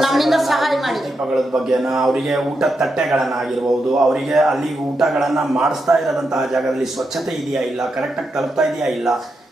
ನಮ್ಮಿಂದ ಸಹಾಯ ಮಾಡಿ. ದೀಪಗಳ ಬಗ್ಗೆನ ಅವರಿಗೆ ಊಟ ತಟ್ಟೆಗಳನ್ನ ಆಗಿರ್ಬಹುದು ಅವರಿಗೆ ಅಲ್ಲಿ ಊಟಗಳನ್ನ ಮಾಡಿಸ್ತಾ ಇರೋದಂತಹ ಜಾಗದಲ್ಲಿ ಸ್ವಚ್ಛತೆ ಇದೆಯಾ ಇಲ್ಲ ಕರೆಕ್ಟಾಗಿ ತಲುಪ್ತಾ ಇದೆಯಾ ಇಲ್ಲ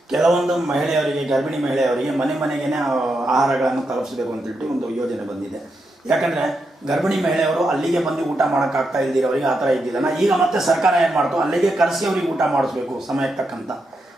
ಕೆಲವೊಂದು ಮಹಿಳೆಯರಿಗೆ ಗರ್ಭಿಣಿ ಮಹಿಳೆಯವರಿಗೆ ಮನೆ ಮನೆಗೇನೆ ಆಹಾರಗಳನ್ನು ತಲುಪಿಸಬೇಕು ಅಂತ ಹೇಳಿ ಒಂದು ಯೋಜನೆ ಬಂದಿದೆ ಯಾಕಂದ್ರೆ ಗರ್ಭಿಣಿ ಮಹಿಳೆಯರು ಅಲ್ಲಿಗೆ ಬಂದು ಊಟ ಮಾಡೋಕ್ಕಾಗ್ತಾ ಅವರಿಗೆ ಆ ಥರ ನಾ ಈಗ ಮತ್ತೆ ಸರ್ಕಾರ ಏನ್ ಮಾಡ್ತು? ಅಲ್ಲಿಗೆ ಕರೆಸಿ ಅವ್ರಿಗೆ ಊಟ ಮಾಡಿಸ್ಬೇಕು ಸಮಯಕ್ಕೆ ತಕ್ಕಂತ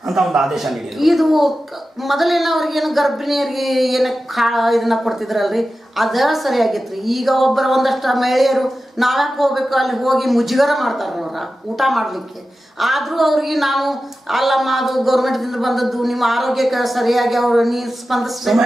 ಅಂತ ಒಂದು ಆದೇಶ ನೀಡಿದ್ರು. ಇದು ಮೊದಲೇನ ಮೊದಲೆಲ್ಲ ಅವ್ರಿಗೇನು ಗರ್ಭಿಣಿಯರಿಗೆ ಏನು ಖಾ ಇದನ್ನ ಕೊಡ್ತಿದ್ರಲ್ರಿ? ಅದ ಸರಿಯಾಗಿತ್ರಿ. ಈಗ ಒಬ್ಬರ ಒಂದಷ್ಟು ಮಹಿಳೆಯರು ನಾವ್ಯಾಕೆ ಹೋಗ್ಬೇಕು ಅಲ್ಲಿ ಹೋಗಿ ಮುಜುಗರ ಮಾಡ್ತಾರ ಅವ್ರ ಊಟ ಮಾಡಲಿಕ್ಕೆ. ಆದ್ರೂ ಅವ್ರಿಗೆ ನಾನು ಅಲ್ಲಮ್ಮ ಅದು ಗೌರ್ಮೆಂಟ್ದಿಂದ ಬಂದದ್ದು ನಿಮ್ಮ ಆರೋಗ್ಯಕ್ಕೆ ಸರಿಯಾಗಿ ಅವರು ನೀ ಸ್ಪಂದಿಸ್ಬೇಕು.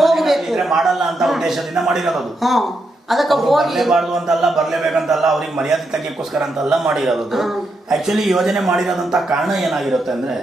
ಹೋಗ್ಬೇಕು. ಮಾಡಲ್ಲ ಅಂತ ಉದ್ದೇಶದಿಂದ ಮಾಡಿರೋದು ಅದು. ಅದಕ್ಕೆ ಹೋಗಿ ಬರ್ಲೇಬಾರ್ದು ಅಂತಲ್ಲ ಬರ್ಲೇಬೇಕಂತಲ್ಲ ಅವ್ರಿಗೆ ಮರ್ಯಾದೆ ತೆಗಿಯೋಕ್ಕೋಸ್ಕರ ಅಂತಲ್ಲ ಮಾಡಿರೋದು. ಆಕ್ಚುಲಿ ಯೋಜನೆ ಮಾಡಿರೋದಂತ ಕಾರಣ ಏನಾಗಿರುತ್ತೆ ಅಂದ್ರೆ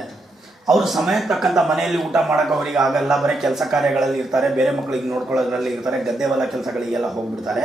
ಅವ್ರು ಸಮಯಕ್ಕೆ ತಕ್ಕಂತ ಮನೆಯಲ್ಲಿ ಊಟ ಮಾಡಕ್ ಅವರಿಗೆ ಆಗಲ್ಲ ಬರೀ ಕೆಲಸ ಕಾರ್ಯಗಳಲ್ಲಿ ಇರ್ತಾರೆ ಬೇರೆ ಮಕ್ಕಳಿಗೆ ನೋಡ್ಕೊಳ್ಳೋದ್ರಲ್ಲಿ ಇರ್ತಾರೆ ಗದ್ದೆ ಹೊಲ ಕೆಲಸಗಳಿಗೆಲ್ಲ ಹೋಗ್ಬಿಡ್ತಾರೆ.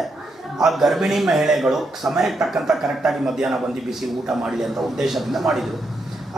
ಆ ಗರ್ಭಿಣಿ ಮಹಿಳೆಗಳು ಸಮಯಕ್ಕೆ ತಕ್ಕಂತ ಕರೆಕ್ಟಾಗಿ ಮಧ್ಯಾಹ್ನ ಬಂದು ಬಿಸಿ ಊಟ ಮಾಡಲಿ ಅಂತ ಉದ್ದೇಶದಿಂದ ಮಾಡಿದ್ರು.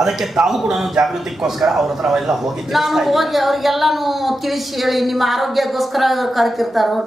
ಅದಕ್ಕೆ ತಾವು ಕೂಡ ಜಾಗೃತಿಗೋಸ್ಕರ ಅವ್ರ ಹತ್ರ ಅವೆಲ್ಲ ಹೋಗಿ ನಾನು ಹೋಗಿ ಅವ್ರಿಗೆಲ್ಲಾನು ತಿಳಿಸಿ ಹೇಳಿ ನಿಮ್ಮ ಆರೋಗ್ಯಕ್ಕೋಸ್ಕರ ಅವ್ರು ಕರಿತಿರ್ತಾರೋ?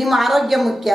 ನಿಮ್ಮ ಆರೋಗ್ಯ ಮುಖ್ಯ.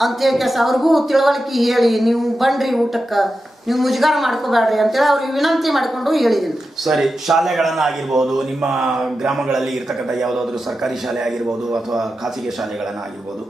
ಅಂತ ಹೇಳಿ ಕೆಲಸ ಅವ್ರಿಗೂ ತಿಳುವಳಿಕೆ ಹೇಳಿ, ನೀವು ಬನ್ರಿ ಊಟಕ್ಕೆ, ನೀವು ಮುಜುಗಾರ ಮಾಡ್ಕೋಬೇಡ್ರಿ ಅಂತೇಳಿ ಅವ್ರಿಗೆ ವಿನಂತಿ ಮಾಡಿಕೊಂಡು ಹೇಳಿದ್ದೀನಿ ಸರಿ ಶಾಲೆಗಳನ್ನ ಆಗಿರ್ಬೋದು ನಿಮ್ಮ ಗ್ರಾಮಗಳಲ್ಲಿ ಇರ್ತಕ್ಕಂಥ ಯಾವುದಾದ್ರೂ ಸರ್ಕಾರಿ ಶಾಲೆ ಆಗಿರ್ಬೋದು ಅಥವಾ ಖಾಸಗಿ ಶಾಲೆಗಳನ್ನ ಆಗಿರ್ಬೋದು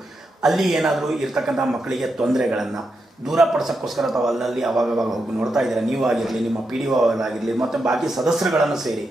ಅಲ್ಲಿ ಏನಾದರೂ ಇರ್ತಕ್ಕಂಥ ಮಕ್ಕಳಿಗೆ ತೊಂದರೆಗಳನ್ನ ದೂರ ಪಡಿಸೋಕ್ಕೋಸ್ಕರ ತಾವು ಅಲ್ಲಲ್ಲಿ ಅವಾಗವಾಗ ಅವಾಗ ಹೋಗಿ ನೋಡ್ತಾ ಇದ್ದೀರಾ? ನೀವು ಆಗಿರಲಿ, ನಿಮ್ಮ ಪಿ ಡಿ ಆಗಿರಲಿ ಮತ್ತು ಬಾಕಿ ಸದಸ್ಯರುಗಳನ್ನು ಸೇರಿ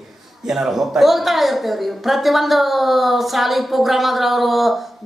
ಹೋಗ್ತಾ ಇರ್ತೇವ್ರಿ ಪ್ರತಿ ಒಂದು ಪ್ರತಿಯೊಂದು ಶಾಲೆ ಪ್ರೋಗ್ರಾಮ್ ಆದ್ರೆ ಅವರು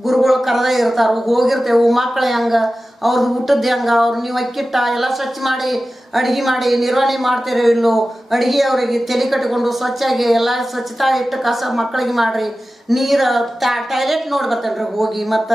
ಗುರುಗಳು ಕರೆದೇ ಇರ್ತಾರ. ಹೋಗಿರ್ತೇವೆ. ಮಕ್ಕಳು ಹೆಂಗ? ಅವ್ರದ್ದು ಊಟದ ಹೆಂಗ? ಅವ್ರ ನೀವು ಅಕ್ಕಿಟ್ಟ? ಎಲ್ಲ ಸ್ವಚ್ಛ ಮಾಡಿ ಅಡಿಗೆ ಮಾಡಿ ನಿರ್ವಹಣೆ ಮಾಡ್ತೀರೋ ಇಲ್ಲೋ. ಅಡಿಗೆ ಅವರಿಗೆ ತಲೆ ಕಟ್ಟಿಕೊಂಡು ಸ್ವಚ್ಛಾಗಿ ಎಲ್ಲ ಸ್ವಚ್ಛತಾ ಇಟ್ಟು ಕಸ ಮಕ್ಕಳಿಗೆ ಮಾಡ್ರಿ. ನೀರು ಟಾಯ್ಲೆಟ್ ನೋಡಿ ಹೋಗಿ. ಮತ್ತ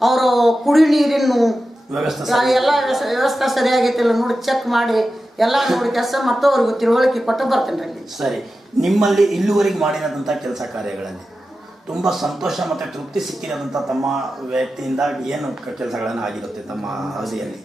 ಅವರು ಕುಡಿ ನೀರಿನ ಎಲ್ಲ ವ್ಯವಸ್- ವ್ಯವಸ್ಥೆ ಸರಿಯಾಗೈತಿಲ್ಲ ನೋಡಿ ಚೆಕ್ ಮಾಡಿ. ಎಲ್ಲ ನೋಡಿ ಕೆಲಸ ಮತ್ತೆ ಅವ್ರಿಗೆ ತಿಳುವಳಿಕೆ ಕೊಟ್ಟು ಬರ್ತೇನೆ ಸರಿ. ನಿಮ್ಮಲ್ಲಿ ಇಲ್ಲಿವರೆಗೆ ಮಾಡಿರೋದಂಥ ಕೆಲಸ ಕಾರ್ಯಗಳಲ್ಲಿ ತುಂಬ ಸಂತೋಷ ಮತ್ತು ತೃಪ್ತಿ ಸಿಕ್ಕಿರೋದಂಥ ತಮ್ಮ ವ್ಯಕ್ತಿಯಿಂದ ಏನು ಕೆಲಸಗಳನ್ನು ಆಗಿರುತ್ತೆ ತಮ್ಮ ಅವಧಿಯಲ್ಲಿ?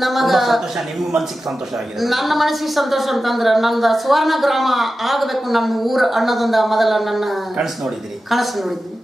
ನಮಗ ಸಂತೋಷ ನಿಮ್ಮ ಮನಸ್ಸಿಗೆ ಸಂತೋಷ ಆಗಿದೆ ನನ್ನ ಮನಸ್ಸಿಗೆ ಸಂತೋಷ ಅಂತಂದ್ರೆ ನಂದು ಸುವರ್ಣ ಗ್ರಾಮ ಆಗಬೇಕು ನಮ್ಮ ಊರು ಅನ್ನೋದೊಂದು ಮೊದಲ ನನ್ನ ಕನಸು ನೋಡಿದ್ರಿ? ಕನಸು ನೋಡಿದ್ವಿ.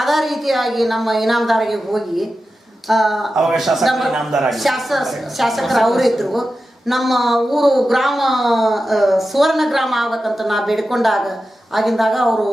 ಅದೇ ರೀತಿಯಾಗಿ ನಮ್ಮ ಇನಾಮದಾರಿಗೆ ಹೋಗಿ ಶಾಸಕರು ಅವರಿದ್ರು. ನಮ್ಮ ಊರು ಗ್ರಾಮ ಸುವರ್ಣ ಗ್ರಾಮ ಆಗ್ಬೇಕಂತ ನಾ ಬೇಡ್ಕೊಂಡಾಗ ಆಗಿಂದಾಗ ಅವರು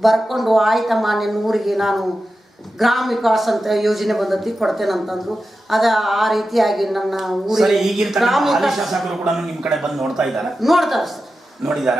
ಬರ್ಕೊಂಡು ಆಯ್ತಮ್ಮ ನಿನ್ನ ಊರಿಗೆ ನಾನು ಗ್ರಾಮ ವಿಕಾಸ ಅಂತ ಯೋಜನೆ ಬಂದತಿ ಕೊಡ್ತೇನೆ ಅಂತಂದ್ರು. ಅದ ಆ ರೀತಿಯಾಗಿ ನನ್ನ ಊರಿಗೆ ಗ್ರಾಮ ನೋಡ್ತಾರೆ ಸರ್. ನೋಡಿದಾರ.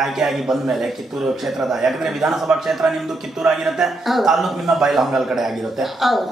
ಆಯ್ಕೆ ಆಗಿ ಬಂದ ಮೇಲೆ ಕಿತ್ತೂರು ಕ್ಷೇತ್ರದ ಯಾಕಂದ್ರೆ ವಿಧಾನಸಭಾ ಕ್ಷೇತ್ರ ನಿಮ್ದು ಕಿತ್ತೂರು ಆಗಿರುತ್ತೆ. ತಾಲೂಕು ನಿಮ್ಮ ಬೈಲಹೊಂಗಲ್ ಕಡೆ ಆಗಿರುತ್ತೆ.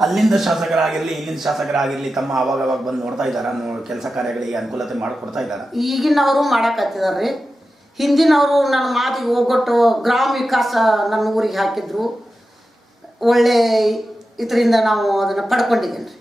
ಅಲ್ಲಿಂದ ಶಾಸಕರಾಗಿರ್ಲಿ ಇಲ್ಲಿಂದ ಶಾಸಕರಾಗಿರ್ಲಿ ತಮ್ಮ ಅವಾಗ ಅವಾಗ ಬಂದು ನೋಡ್ತಾ ಇದಾರ ಕೆಲಸ ಕಾರ್ಯಗಳಿಗೆ ಅನುಕೂಲತೆ ಮಾಡಿಕೊಡ್ತಾ ಇದಾರ ಈಗಿನವರು ಮಾಡಕತ್ತಿದಾರ್ರಿ ಹಿಂದಿನವರು ನನ್ನ ಮಾತಿಗೆ ಹೋಗ್ಬಿಟ್ಟು ಗ್ರಾಮ ವಿಕಾಸ ನನ್ನ ಊರಿಗೆ ಹಾಕಿದ್ರು ಒಳ್ಳೆ ಇದರಿಂದ ನಾವು ಅದನ್ನ ಪಡ್ಕೊಂಡಿದ್ದೇನೆ.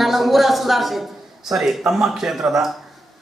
ನನ್ನ ಊರ ಸುಧಾರಿಸಿ ಸರಿ ತಮ್ಮ ಕ್ಷೇತ್ರದ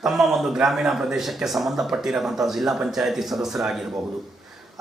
ತಮ್ಮ ಒಂದು ಗ್ರಾಮೀಣ ಪ್ರದೇಶಕ್ಕೆ ಸಂಬಂಧಪಟ್ಟಿರತಕ್ಕಂಥ ಜಿಲ್ಲಾ ಪಂಚಾಯತಿ ಸದಸ್ಯರಾಗಿರಬಹುದು.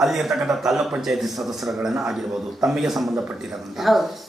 ಅಲ್ಲಿರ್ತಕ್ಕಂಥ ತಾಲೂಕ್ ಪಂಚಾಯತಿ ಸದಸ್ಯರುಗಳನ್ನು ಆಗಿರ್ಬೋದು ತಮಗೆ ಸಂಬಂಧಪಟ್ಟಿರೋದಂತ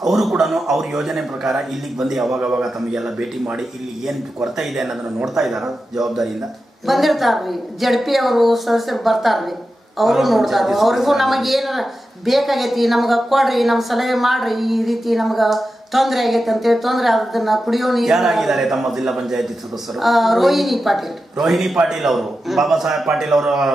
ಅವರು ಕೂಡ ಅವ್ರ ಯೋಜನೆ ಪ್ರಕಾರ ಇಲ್ಲಿಗೆ ಬಂದು ಅವಾಗ ಅವಾಗ ತಮಗೆಲ್ಲ ಭೇಟಿ ಮಾಡಿ ಇಲ್ಲಿ ಏನು ಕೊರತೆ ಇದೆ ಅನ್ನೋದನ್ನ ನೋಡ್ತಾ ಇದ್ದಾರ ಜವಾಬ್ದಾರಿಯಿಂದ? ಬಂದಿರ್ತಾರ್ರಿ. ಜಡ್ಪಿ ಅವರು ಸದಸ್ಯರು ಬರ್ತಾರ್ರಿ. ಅವರು ನೋಡ್ತಾರ ಅವ್ರಿಗೂ ನಮಗೆ ಏನಾರ ಬೇಕಾಗೈತಿ. ನಮ್ಗೆ ಕೊಡ್ರಿ. ನಮ್ಮ ಸಲಹೆ ಮಾಡ್ರಿ. ಈ ರೀತಿ ನಮ್ಗೆ ತೊಂದರೆ ಆಗೈತೆ ಅಂತೇಳಿ ತೊಂದರೆ ಅದನ್ನ ಕುಡಿಯೋ ನೀರು ಯಾರಾಗಿದ್ದಾರೆ ತಮ್ಮ ಜಿಲ್ಲಾ ಪಂಚಾಯತಿ ಸದಸ್ಯರು? ರೋಹಿಣಿ ಪಾಟೀಲ್. ರೋಹಿಣಿ ಪಾಟೀಲ್ ಅವರು. ಬಾಬಾ ಸಾಹೇಬ್ ಪಾಟೀಲ್ ಅವರು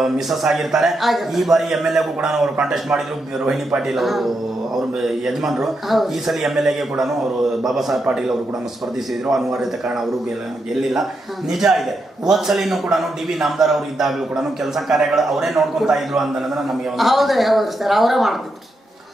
ಮಿಸಸ್ ಆಗಿರ್ತಾರೆ. ಈ ಬಾರಿ ಎಂ ಎಲ್ ಎಗೂ ಕೂಡ ಅವರು ಕಾಂಟೆಸ್ಟ್ ಮಾಡಿದ್ರು. ರೋಹಿಣಿ ಪಾಟೀಲ್ ಅವರು ಅವ್ರ ಯಜಮಾನರು. ಈ ಸಲ ಎಂ ಎಲ್ ಎಗೆ ಕೂಡ ಅವರು ಬಾಬಾ ಸಾಹೇಬ್ ಪಾಟೀಲ್ ಅವರು ಕೂಡ ಸ್ಪರ್ಧಿಸಿದ್ರು. ಅನಿವಾರ್ಯತೆ ಕಾರಣ ಅವರು ಗೆಲ್ಲ- ಗೆಲ್ಲಿಲ್ಲ. ನಿಜ ಇದೆ. ಹೋದ್ ಸಲಿನೂ ಕೂಡ ಡಿ ವಿ ನಾಮದಾರ್ ಅವರು ಇದ್ದಾಗಲೂ ಕೂಡ ಕೆಲಸ ಕಾರ್ಯಗಳು ಅವರೇ ನೋಡ್ಕೊತಾ ಇದ್ರು ಅಂತಂದ್ರೆ ನಮಗೆ ಅವರೇ ಮಾಡ್ತಿದ್ರು.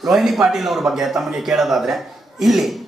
ರೋಹಿಣಿ ಪಾಟೀಲ್ ಅವ್ರ ಬಗ್ಗೆ ತಮಗೆ ಕೇಳೋದಾದ್ರೆ ಇಲ್ಲಿ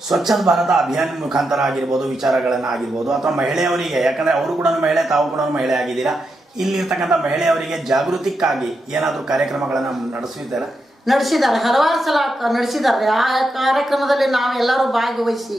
ಸ್ವಚ್ಛ ಭಾರತ ಅಭಿಯಾನ ಮುಖಾಂತರ ಆಗಿರ್ಬೋದು ವಿಚಾರಗಳನ್ನ ಆಗಿರ್ಬೋದು ಅಥವಾ ಮಹಿಳೆಯವರಿಗೆ ಯಾಕಂದ್ರೆ ಅವರು ಕೂಡ ಮಹಿಳೆ ತಾವು ಕೂಡ ಮಹಿಳೆ ಆಗಿದ್ದೀರಾ? ಇಲ್ಲಿರ್ತಕ್ಕಂಥ ಮಹಿಳೆಯವರಿಗೆ ಜಾಗೃತಿಕ್ಕಾಗಿ ಏನಾದರೂ ಕಾರ್ಯಕ್ರಮಗಳನ್ನ ನಡೆಸಿದ್ದಾರೆ? ನಡೆಸಿದ್ದಾರೆ ಹಲವಾರು ಸಲ ನಡೆಸಿದ್ದಾರೆ. ಆ ಕಾರ್ಯಕ್ರಮದಲ್ಲಿ ನಾವೆಲ್ಲರೂ ಭಾಗವಹಿಸಿ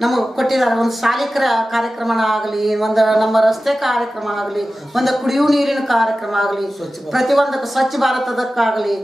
ನಮಗೆ ಕೊಟ್ಟಿದ್ದಾರೆ. ಒಂದು ಸಾಲಿಕರ ಕಾರ್ಯಕ್ರಮ ಆಗಲಿ ಒಂದು ನಮ್ಮ ರಸ್ತೆ ಕಾರ್ಯಕ್ರಮ ಆಗಲಿ ಒಂದು ಕುಡಿಯುವ ನೀರಿನ ಕಾರ್ಯಕ್ರಮ ಆಗಲಿ ಪ್ರತಿಯೊಂದಕ್ಕೆ ಸ್ವಚ್ಛ ಭಾರತದಕ್ಕಾಗಲಿ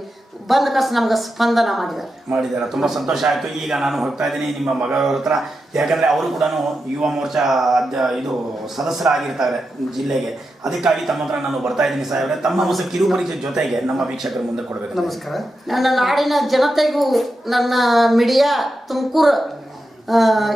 ಬಂದ ಕಸ ನಮ್ಗೆ ಸ್ಪಂದನ ಮಾಡಿದ್ದಾರೆ. ಮಾಡಿದ್ದಾರೆ. ತುಂಬಾ ಸಂತೋಷ ಆಯ್ತು. ಈಗ ನಾನು ಹೋಗ್ತಾ ಇದ್ದೀನಿ ನಿಮ್ಮ ಮಗಳವ್ರ ಹತ್ರ. ಯಾಕಂದ್ರೆ ಅವರು ಕೂಡ ಯುವ ಮೋರ್ಚಾ ಅಧ್ಯ- ಇದು ಸದಸ್ಯರಾಗಿರ್ತಾರೆ ಜಿಲ್ಲೆಗೆ. ಅದಕ್ಕಾಗಿ ತಮ್ಮ ಹತ್ರ ನಾನು ಬರ್ತಾ ಇದ್ದೀನಿ ಸಾಹೇಬ್ರೆ. ತಮ್ಮ ಹೊಸ ಕಿರುಪರಿಚಯ ಜೊತೆಗೆ ನಮ್ಮ ವೀಕ್ಷಕರ ಮುಂದೆ ಕೊಡಬೇಕು ನಮಸ್ಕಾರ. ನನ್ನ ನಾಡಿನ ಜನತೆಗೂ ನನ್ನ ಮಿಡಿಯಾ ತುಮಕೂರು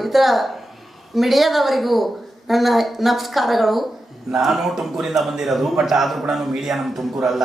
ಇತರ ಮಿಡಿಯಾದವರಿಗೂ ನನ್ನ ನಮಸ್ಕಾರಗಳು. ನಾನು ತುಮಕೂರಿಂದ ಬಂದಿರೋದು ಬಟ್ ಆದ್ರೂ ಕೂಡ ಮೀಡಿಯಾ ನಮ್ಮ ತುಮಕೂರು ಅಲ್ಲ.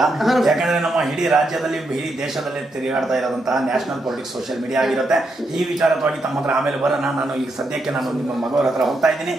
ಯಾಕಂದ್ರೆ ನಮ್ಮ ಇಡೀ ರಾಜ್ಯದಲ್ಲಿ ಇಡೀ ದೇಶದಲ್ಲಿ ತಿರುಗಾಡ್ತಾ ಇರೋದಂತಹ ನ್ಯಾಷನಲ್ ಪೊಲಿಟಿಕ್ಸ್ ಸೋಷಿಯಲ್ ಮೀಡಿಯಾ ಆಗಿರುತ್ತೆ. ಈ ವಿಚಾರವಾಗಿ ತಮ್ಮ ಹತ್ರ ಆಮೇಲೆ ಬರ ನಾನು ಈಗ ಸದ್ಯಕ್ಕೆ ನಾನು ನಿಮ್ಮ ಮಗವರ ಹತ್ರ ಹೋಗ್ತಾ ಇದ್ದೀನಿ.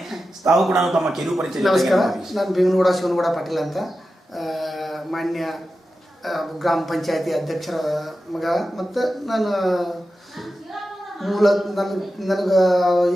ತಾವು ಕೂಡ ತಮ್ಮ ಕಿರು ಪರಿಚಯ ನಮಸ್ಕಾರ. ನಾನು ಭೀಮನಗೌಡ ಶಿವನಗೂಡ ಪಾಟೀಲ್ ಅಂತ. ಮಾನ್ಯ ಗ್ರಾಮ ಪಂಚಾಯತಿ ಅಧ್ಯಕ್ಷರ ಮಗ. ಮತ್ತು ನಾನು ಮೂಲ ನನ್ ನನಗೆ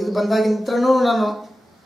ಇದು ಬಂದಾಗಿಂತ್ರನೂ ನಾನು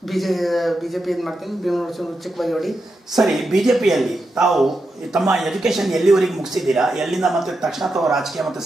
B J B J P ಏನು ಮಾಡ್ತೀನಿ ಶಿವ ಚಿಕ್ಕಬಳ್ಳಾಡಿ ಸರಿ ಬಿಜೆಪಿಯಲ್ಲಿ ತಾವು ತಮ್ಮ ಎಜುಕೇಶನ್ ಎಲ್ಲಿವರೆಗೆ ಮುಗಿಸಿದ್ದೀರಾ? ಎಲ್ಲಿಂದ ಮತ್ತೆ ತಕ್ಷಣ ತಾವು ರಾಜಕೀಯ ಮತ್ತು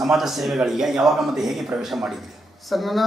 ಸಮಾಜ ಸೇವೆಗಳಿಗೆ ಯಾವಾಗ ಮತ್ತೆ ಹೇಗೆ ಪ್ರವೇಶ ಮಾಡಿದ್ರಿ? ಸರ್ ನಾನು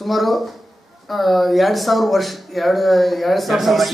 ಸುಮಾರು ಎರಡು ಸಾವಿರ ವರ್ಷ ಎರಡು ಎರಡು ಸಾವಿರ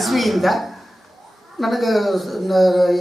ಇಸ್ವಿಯಿಂದ ನನಗೆ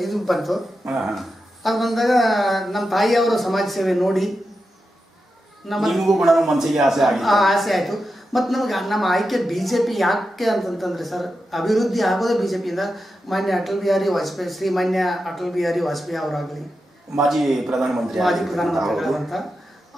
ಇದು ಬಂತು. ಅದು ಬಂದಾಗ ನಮ್ಮ ತಾಯಿಯವರು ಸಮಾಜ ಸೇವೆ ನೋಡಿ ನಿಮಗೂ ಕೂಡ ಮನಸ್ಸಿಗೆ ಆಸೆ ಆ ಆಗಿದೆ ಆಸೆ ಆಯಿತು. ಮತ್ತು ನಮಗೆ ನಮ್ಮ ಆಯ್ಕೆ ಬಿ ಜೆ ಪಿ ಯಾಕೆ ಅಂತಂತಂದ್ರೆ ಸರ್ ಅಭಿವೃದ್ಧಿ ಆಗೋದೇ ಬಿ ಜೆ ಪಿಯಿಂದ ಮಾನ್ಯ ಅಟಲ್ ಬಿಹಾರಿ ವಾಜಪೇಯಿ ಶ್ರೀ ಮಾನ್ಯ ಅಟಲ್ ಬಿಹಾರಿ ವಾಜಪೇಯಿ ಅವರಾಗಲಿ. ಮಾಜಿ ಪ್ರಧಾನಮಂತ್ರಿ ಮಾಜಿ ಪ್ರಧಾನಮಂತ್ರಿ ಅವರು.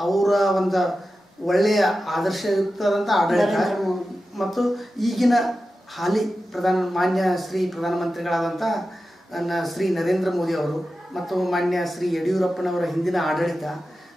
ಅವರ ಒಂದು ಒಳ್ಳೆಯ ಆದರ್ಶಯುಕ್ತವಾದಂಥ ಆಡಳಿತ. ಮತ್ತು ಈಗಿನ ಹಾಲಿ ಪ್ರಧಾನ ಮಾನ್ಯ ಶ್ರೀ ಪ್ರಧಾನಮಂತ್ರಿಗಳಾದಂಥ ನನ್ನ ಶ್ರೀ ನರೇಂದ್ರ ಮೋದಿ ಅವರು ಮತ್ತು ಮಾನ್ಯ ಶ್ರೀ ಯಡಿಯೂರಪ್ಪನವರ ಹಿಂದಿನ ಆಡಳಿತ.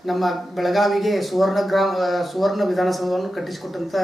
ನಮ್ಮ ಬೆಳಗಾವಿಗೆ ಸುವರ್ಣ ಗ್ರಾಮ ಸುವರ್ಣ ವಿಧಾನಸೌಧವನ್ನು ಕಟ್ಟಿಸಿಕೊಟ್ಟಂಥ.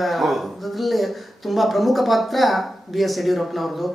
ಅದರಲ್ಲಿ ತುಂಬ ಪ್ರಮುಖ ಪಾತ್ರ ಬಿ ಎಸ್ ಯಡಿಯೂರಪ್ಪನವ್ರದ್ದು.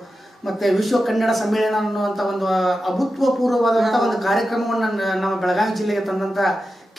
ಮತ್ತೆ ವಿಶ್ವ ಕನ್ನಡ ಸಮ್ಮೇಳನ ಅನ್ನುವಂಥ ಒಂದು ಅಭೂತಪೂರ್ವವಾದಂಥ ಒಂದು ಕಾರ್ಯಕ್ರಮವನ್ನು ನಮ್ಮ ಬೆಳಗಾವಿ ಜಿಲ್ಲೆಗೆ ತಂದಂಥ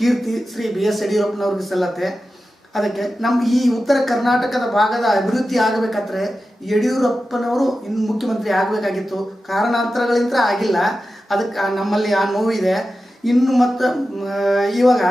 ಕೀರ್ತಿ ಶ್ರೀ ಬಿ ಎಸ್ ಯಡಿಯೂರಪ್ಪನವ್ರಿಗೆ ಸಲ್ಲತ್ತೆ. ಅದಕ್ಕೆ ನಮ್ಮ ಈ ಉತ್ತರ ಕರ್ನಾಟಕದ ಭಾಗದ ಅಭಿವೃದ್ಧಿ ಆಗಬೇಕಾದ್ರೆ ಯಡಿಯೂರಪ್ಪನವರು ಇನ್ನು ಮುಖ್ಯಮಂತ್ರಿ ಆಗಬೇಕಾಗಿತ್ತು. ಕಾರಣಾಂತರಗಳಿಂದ ಆಗಿಲ್ಲ. ಅದಕ್ಕೆ ನಮ್ಮಲ್ಲಿ ಆ ನೋವಿದೆ. ಇನ್ನು ಮತ್ತು ಇವಾಗ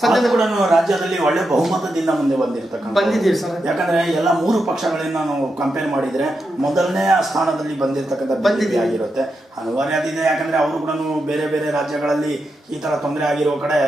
ಸದ್ಯದ ಕೂಡ ರಾಜ್ಯದಲ್ಲಿ ಒಳ್ಳೆ ಬಹುಮತದಿಂದ ಮುಂದೆ ಬಂದಿರ್ತಕ್ಕಂಥ ಬಂದಿದ್ದೀರಿ ಸರ್. ಯಾಕಂದ್ರೆ ಎಲ್ಲ ಮೂರು ಪಕ್ಷಗಳನ್ನ ನಾವು ಕಂಪೇರ್ ಮಾಡಿದ್ರೆ ಮೊದಲನೇ ಸ್ಥಾನದಲ್ಲಿ ಬಂದಿರತಕ್ಕಂಥ ಬಂದಿದೆ. ಆಗಿರುತ್ತೆ ಅನಿವಾರ್ಯ ಅದಿದೆ ಯಾಕಂದ್ರೆ ಅವರು ಕೂಡ ಬೇರೆ ಬೇರೆ ರಾಜ್ಯಗಳಲ್ಲಿ ಈ ತರ ತೊಂದರೆ ಆಗಿರೋ ಕಡೆ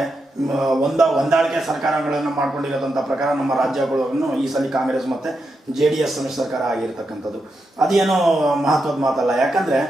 ಒಂದ ಹೊಂದಾಣಿಕೆ ಸರ್ಕಾರಗಳನ್ನು ಮಾಡ್ಕೊಂಡಿರೋದಂತ ಪ್ರಕಾರ ನಮ್ಮ ರಾಜ್ಯಗಳನ್ನು ಈ ಸಲ ಕಾಂಗ್ರೆಸ್ ಮತ್ತೆ ಜೆ ಡಿ ಎಸ್ ಸರ್ಕಾರ ಆಗಿರ್ತಕ್ಕಂಥದ್ದು ಅದೇನು ಮಹತ್ವದ ಮಾತಲ್ಲ ಯಾಕಂದ್ರೆ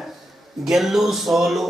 ಗೆಲ್ಲು ಸೋಲು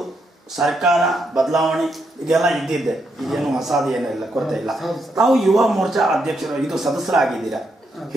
ಸರ್ಕಾರ ಬದಲಾವಣೆ ಇದೆಲ್ಲ ಇದ್ದಿದ್ದೆ. ಇದೇನು ಹೊಸದು ಏನಿಲ್ಲ ಕೊರತೆ ಇಲ್ಲ. ತಾವು ಯುವ ಮೋರ್ಚಾ ಅಧ್ಯಕ್ಷರು ಇದು ಸದಸ್ಯರಾಗಿದ್ದೀರಾ?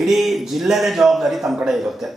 ಇಡೀ ಜಿಲ್ಲೆದೇ ಜವಾಬ್ದಾರಿ ತಮ್ಮ ಕಡೆ ಇರುತ್ತೆ.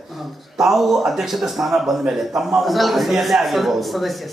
ತಾವು ಅಧ್ಯಕ್ಷತೆ ಸ್ಥಾನ ಬಂದ ಮೇಲೆ ತಮ್ಮ ಹಳ್ಳಿಯಲ್ಲೇ ಆಗಿರ್ಬೋದು. ಸದಸ್ಯ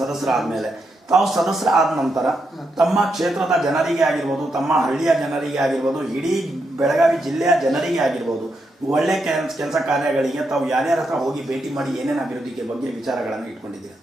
ಸದಸ್ಯರ ಆದ್ಮೇಲೆ. ತಾವು ತಾವು ಸದಸ್ಯರಾದ ನಂತರ ತಮ್ಮ ಕ್ಷೇತ್ರದ ಜನರಿಗೆ ಆಗಿರ್ಬೋದು ತಮ್ಮ ಹಳ್ಳಿಯ ಜನರಿಗೆ ಆಗಿರ್ಬೋದು ಇಡೀ ಬೆಳಗಾವಿ ಜಿಲ್ಲೆಯ ಜನರಿಗೆ ಆಗಿರ್ಬೋದು ಒಳ್ಳೆ ಕೆಲಸ ಕೆಲಸ ಕಾರ್ಯಗಳಿಗೆ ತಾವು ಯಾರ್ಯಾರ ಹತ್ರ ಹೋಗಿ ಭೇಟಿ ಮಾಡಿ ಏನೇನು ಅಭಿವೃದ್ಧಿಗೆ ಬಗ್ಗೆ ವಿಚಾರಗಳನ್ನು ಇಟ್ಕೊಂಡಿದ್ದೀರಾ?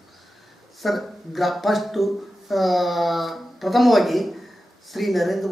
ಸರ್ ಗ್ರಾ ಫಸ್ಟು ಪ್ರಥಮವಾಗಿ ಶ್ರೀ ನರೇಂದ್ರ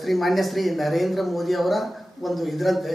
ಶ್ರೀ ಮಾನ್ಯ ಶ್ರೀ ನರೇಂದ್ರ ಮೋದಿ ಅವರ ಒಂದು ಇದರಂತೆ.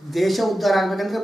ದೇಶ ಉದ್ಧಾರ ಆಗ್ಬೇಕಂದ್ರೆ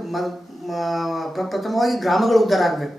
ಪ್ರಥಮವಾಗಿ ಗ್ರಾಮಗಳು ಉದ್ಧಾರ ಆಗಬೇಕು.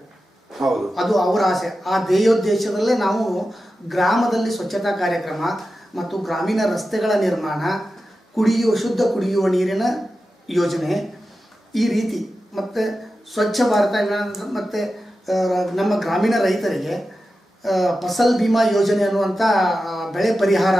ಹೌದು. ಅದು ಅವರ ಆಸೆ. ಆ ಧ್ಯೇಯೋದ್ದೇಶದಲ್ಲೇ ನಾವು ಗ್ರಾಮದಲ್ಲಿ ಸ್ವಚ್ಛತಾ ಕಾರ್ಯಕ್ರಮ ಮತ್ತು ಗ್ರಾಮೀಣ ರಸ್ತೆಗಳ ನಿರ್ಮಾಣ ಕುಡಿಯುವ ಶುದ್ಧ ಕುಡಿಯುವ ನೀರಿನ ಯೋಜನೆ ಈ ರೀತಿ. ಮತ್ತು ಸ್ವಚ್ಛ ಭಾರತ ಮತ್ತೆ ನಮ್ಮ ಗ್ರಾಮೀಣ ರೈತರಿಗೆ ಫಸಲ್ ಬಿಮಾ ಯೋಜನೆ ಅನ್ನುವಂಥ ಬೆಳೆ ಪರಿಹಾರ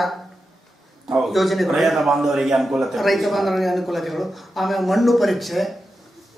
ಯೋಜನೆ. ರೈತ ಬಾಂಧವರಿಗೆ ಅನುಕೂಲತೆ ರೈತ ಬಾಂಧವರಿಗೆ ಅನುಕೂಲತೆಗಳು. ಆಮೇಲೆ ಮಣ್ಣು ಪರೀಕ್ಷೆ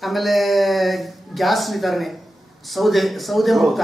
ಆಮೇಲೆ ಗ್ಯಾಸ್ ವಿತರಣೆ ಸೌದೆ ಸೌದೆ ಮುಕ್ತ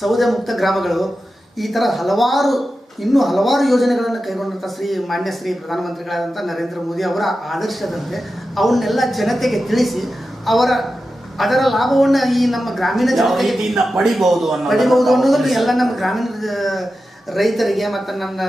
ಸೌದೆ ಮುಕ್ತ ಗ್ರಾಮಗಳು. ಈ ಥರ ಹಲವಾರು ಇನ್ನೂ ಹಲವಾರು ಯೋಜನೆಗಳನ್ನು ಕೈಗೊಂಡಂಥ ಶ್ರೀ ಮಾನ್ಯ ಶ್ರೀ ಪ್ರಧಾನಮಂತ್ರಿಗಳಾದಂಥ ನರೇಂದ್ರ ಮೋದಿ ಅವರ ಆದರ್ಶದಂತೆ ಅವನ್ನೆಲ್ಲ ಜನತೆಗೆ ತಿಳಿಸಿ ಅವರ ಅದರ ಲಾಭವನ್ನು ಈ ನಮ್ಮ ಗ್ರಾಮೀಣ ಜನತೆಯಿಂದ ಪಡಿಬಹುದು ಅನ್ನೋದನ್ನ ಪಡಿಬಹುದು ತಾವು ಅನ್ನೋದು ಎಲ್ಲ ನಮ್ಮ ಗ್ರಾಮೀಣ ರೈತರಿಗೆ ಮತ್ತು ನನ್ನ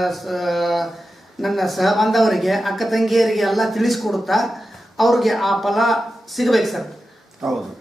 ನನ್ನ ಸಹಬಾಂಧವರಿಗೆ ಅಕ್ಕ ತಂಗಿಯರಿಗೆ ಎಲ್ಲ ತಿಳಿಸ್ಕೊಡುತ್ತಾ ಅವ್ರಿಗೆ ಆ ಫಲ ಸಿಗಬೇಕು ಸರ್. ಹೌದು.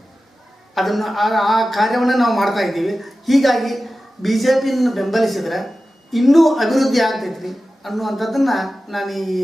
ಅದನ್ನು ಆ- ಕಾರ್ಯವನ್ನು ನಾವು ಮಾಡ್ತಾ ಇದ್ದೀವಿ. ಹೀಗಾಗಿ ಬಿ ಜೆ ಪಿನ ಬೆಂಬಲಿಸಿದರೆ ಇನ್ನೂ ಅಭಿವೃದ್ಧಿ ಆಗ್ತೈತ್ರಿ. ಅನ್ನುವಂಥದ್ದನ್ನ ನಾನು ಈ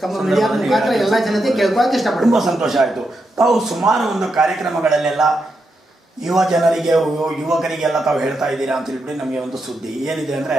ತಮ್ಮ ಮೀಡಿಯಾ ಮುಖಾಂತರ ಎಲ್ಲ ಜನತೆ ಕೇಳ್ಕೊಳಕ್ಕೆ ಇಷ್ಟಪಡ್ತೀನಿ. ತುಂಬಾ ಸಂತೋಷ ಆಯಿತು. ತಾವು ಸುಮಾರು ಒಂದು ಕಾರ್ಯಕ್ರಮಗಳಲ್ಲೆಲ್ಲ ಯುವ ಜನರಿಗೆ ಯುವಕರಿಗೆಲ್ಲ ತಾವು ಹೇಳ್ತಾ ಇದ್ದೀರಾ ಅಂತ ಹೇಳ್ಬಿಟ್ಟು ನಮಗೆ ಒಂದು ಸುದ್ದಿ. ಏನಿದೆ ಅಂದ್ರೆ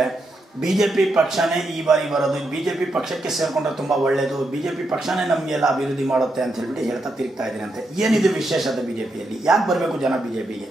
ಪಿ ಪಕ್ಷನೇ ಈ ಬಾರಿ ಬರೋದು ಬಿ ಜೆ ಪಿ ಪಕ್ಷಕ್ಕೆ ಸೇರ್ಕೊಂಡ್ರೆ ತುಂಬ ಒಳ್ಳೇದು ಪಿ ಪಕ್ಷನೇ ನಮಗೆಲ್ಲ ಅಭಿವೃದ್ಧಿ ಮಾಡುತ್ತೆ ಅಂತ ಹೇಳ್ಬಿಟ್ಟು ಹೇಳ್ತಾ ತಿರುಗ್ತಾ ಇದೀನಿ ಅಂತ. ಏನಿದು ವಿಶೇಷತೆ ಬಿಜೆಪಿಯಲ್ಲಿ? ಯಾಕೆ ಬರಬೇಕು ಜನ ಬಿ ಜೆ ಪಿಗೆ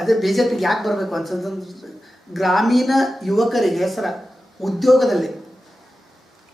ಅದೇ ಬಿ ಜೆ ಪಿಗೆ ಯಾಕೆ ಬರಬೇಕು ಅಂತಂದ್ರೆ ಗ್ರಾಮೀಣ ಯುವಕರಿಗೆ ಸರ ಉದ್ಯೋಗದಲ್ಲಿ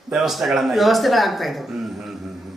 ವ್ಯವಸ್ಥೆಗಳನ್ನ ವ್ಯವಸ್ಥೆ ಇದ್ದಾವೆ ಹ್ಮ್ ಹ್ಮ್ ಹ್ಮ್ ಹ್ಮ್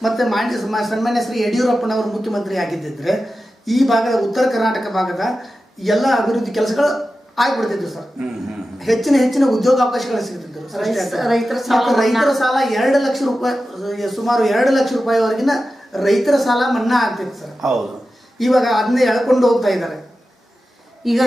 ಮತ್ತೆ ಮಾನ್ಯ ಸನ್ಮಾನ್ಯ ಶ್ರೀ ಯಡಿಯೂರಪ್ಪನವರು ಮುಖ್ಯಮಂತ್ರಿ ಆಗಿದ್ದಿದ್ರೆ ಈ ಭಾಗದ ಉತ್ತರ ಕರ್ನಾಟಕ ಭಾಗದ ಎಲ್ಲ ಅಭಿವೃದ್ಧಿ ಕೆಲಸಗಳು ಆಗ್ಬಿಡ್ತಿದ್ರು ಸರ್. ಹ್ಮ್ ಹ್ಮ್ ಹ್ಮ್. ಹೆಚ್ಚಿನ ಹೆಚ್ಚಿನ ಉದ್ಯೋಗಾವಕಾಶಗಳು ಸಿಗುತ್ತಿದ್ದರು. ರೈತರ ಸಾಲ ಮತ್ತು ರೈತರ ಸಾಲ ಎರಡು ಲಕ್ಷ ರೂಪಾಯಿ ಸುಮಾರು ಎರಡು ಲಕ್ಷ ರೂಪಾಯಿವರೆಗಿನ ರೈತರ ಸಾಲ ಮನ್ನಾ ಆಗ್ತಿತ್ತು ಸರ್. ಹೌದು. ಇವಾಗ ಅದನ್ನ ಎಳ್ಕೊಂಡು ಹೋಗ್ತಾ ಇದ್ದಾರೆ. ಈಗ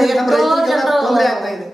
ತೊಂದರೆ ಆಗ್ತಾ ಇದೆ.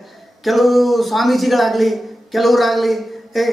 ಕೆಲವು ಸ್ವಾಮೀಜಿಗಳಾಗ್ಲಿ ಕೆಲವರಾಗ್ಲಿ ಏ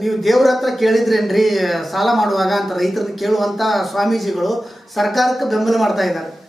ನೀವು ದೇವ್ರ ಹತ್ರ ಕೇಳಿದ್ರೇನ್ರಿ ಸಾಲ ಮಾಡುವಾಗ ಅಂತ ರೈತರನ್ನ ಕೇಳುವಂತ ಸ್ವಾಮೀಜಿಗಳು ಸರ್ಕಾರಕ್ಕೆ ಬೆಂಬಲ ಮಾಡ್ತಾ ಇದ್ದಾರೆ.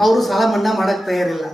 ಅವರು ಸಾಲ ಮನ್ನಾ ಮಾಡಕ್ ತಯಾರಿಲ್ಲ.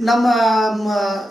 ನಮ್ಮ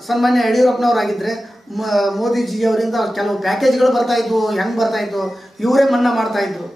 ಸನ್ಮಾನ್ಯ ಯಡಿಯೂರಪ್ಪನವರಾಗಿದ್ರೆ ಮ- ಮೋದಿಜಿ ಅವರಿಂದ ಕೆಲವು ಪ್ಯಾಕೇಜ್ಗಳು ಬರ್ತಾ ಇದ್ವು ಹೆಂಗ್ ಬರ್ತಾ ಇದ್ವು ಇವರೇ ಮನ್ನಾ ಮಾಡ್ತಾ ಇದ್ರು.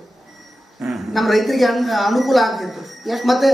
ನಮ್ಮ ರೈತರಿಗೆ ಅನ್- ಅನುಕೂಲ ಆಗ್ತಿತ್ತು. ಎಷ್ಟು ಮತ್ತೆ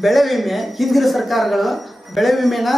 ಬೆಳೆ ವಿಮೆ ಹಿಂದಿನ ಸರ್ಕಾರಗಳು ಬೆಳೆ ವಿಮೆನ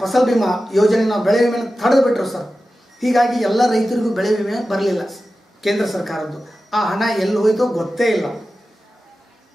ಫಸಲ್ ಬಿಮಾ ಯೋಜನೆನ ಬೆಳೆ ವಿಮೆನ ತಡೆದು ಬಿಟ್ಟರು ಸರ್. ಹೀಗಾಗಿ ಎಲ್ಲ ರೈತರಿಗೂ ಬೆಳೆ ವಿಮೆ ಬರಲಿಲ್ಲ ಕೇಂದ್ರ ಸರ್ಕಾರದ್ದು. ಆ ಹಣ ಎಲ್ಲಿ ಹೋಯ್ತೋ ಗೊತ್ತೇ ಇಲ್ಲ.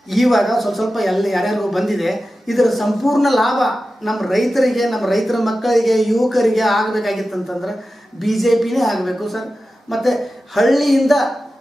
ಇವಾಗ ಸ್ವಲ್ಪ ಸ್ವಲ್ಪ ಎಲ್ಲ ಯಾರ್ಯಾರಿಗೂ ಬಂದಿದೆ, ಇದರ ಸಂಪೂರ್ಣ ಲಾಭ ನಮ್ಮ ರೈತರಿಗೆ, ನಮ್ಮ ರೈತರ ಮಕ್ಕಳಿಗೆ, ಯುವಕರಿಗೆ ಆಗಬೇಕಾಗಿತ್ತಂತಂದ್ರೆ ಬಿ ಜೆ ಪಿನೇ ಆಗಬೇಕು ಸರ್. ಮತ್ತು ಹಳ್ಳಿಯಿಂದ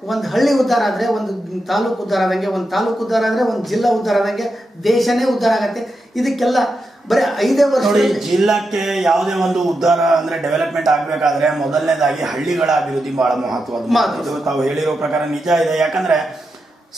ಒಂದು ಹಳ್ಳಿ ಉದ್ಧಾರ ಆದರೆ, ಒಂದು ತಾಲೂಕು ಉದ್ಧಾರ ಆದಂಗೆ, ಒಂದು ತಾಲೂಕು ಉದ್ಧಾರ ಆದರೆ, ಒಂದು ಜಿಲ್ಲಾ ಉದ್ಧಾರ ಆದಂಗೆ, ದೇಶನೇ ಉದ್ಧಾರ ಆಗತ್ತೆ. ಇದಕ್ಕೆಲ್ಲ ಬರೀ ಐದೇ ವರ್ಷ ನೋಡಿ ಜಿಲ್ಲಾಕ್ಕೆ ಯಾವುದೇ ಒಂದು ಉದ್ಧಾರ ಅಂದ್ರೆ ಡೆವಲಪ್ಮೆಂಟ್ ಆಗ್ಬೇಕಾದ್ರೆ ಮೊದಲನೇದಾಗಿ ಹಳ್ಳಿಗಳ ಅಭಿವೃದ್ಧಿ ಬಹಳ ಮಹತ್ವದ ತಾವು ಹೇಳಿರೋ ಪ್ರಕಾರ ನಿಜ ಇದೆ. ಯಾಕಂದ್ರೆ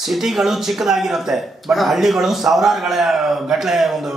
ಸಿಟಿಗಳು ಚಿಕ್ಕದಾಗಿರುತ್ತೆ ಬಟ್ ಹಳ್ಳಿಗಳು ಸಾವಿರಾರುಗಳ ಗಟ್ಲೆ ಒಂದು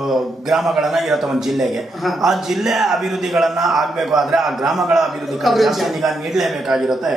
ಗ್ರಾಮಗಳನ್ನ ಇರುತ್ತೆ ಒಂದು ಜಿಲ್ಲೆಗೆ. ಆ ಜಿಲ್ಲೆ ಅಭಿವೃದ್ಧಿಗಳನ್ನ ಆಗ್ಬೇಕು ಆದ್ರೆ ಆ ಗ್ರಾಮಗಳ ಅಭಿವೃದ್ಧಿ ನಿಗಾ ನೀಡಲೇಬೇಕಾಗಿರುತ್ತೆ.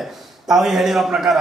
ತಾವೇ ಹೇಳಿರೋ ಪ್ರಕಾರ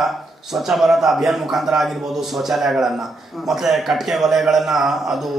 ಸ್ವಚ್ಛ ಭಾರತ ಅಭಿಯಾನ ಮುಖಾಂತರ ಆಗಿರ್ಬೋದು ಶೌಚಾಲಯಗಳನ್ನ. ಮತ್ತೆ ಕಟ್ಟಿಗೆ ವಲಯಗಳನ್ನ ಅದು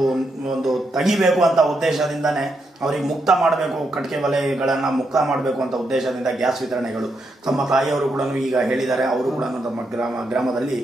ಒಂದು ತೆಗಿಬೇಕು ಅಂತ ಉದ್ದೇಶದಿಂದಾನೆ ಅವ್ರಿಗೆ ಮುಕ್ತ ಮಾಡಬೇಕು ಕಟ್ಟಿಗೆ ವಲಯಗಳನ್ನ ಮುಕ್ತ ಮಾಡಬೇಕು ಅಂತ ಉದ್ದೇಶದಿಂದ ಗ್ಯಾಸ್ ವಿತರಣೆಗಳು. ತಮ್ಮ ತಾಯಿಯವರು ಕೂಡ ಈಗ ಹೇಳಿದ್ದಾರೆ ಅವರು ಕೂಡ ತಮ್ಮ ಗ್ರಾಮ ಗ್ರಾಮದಲ್ಲಿ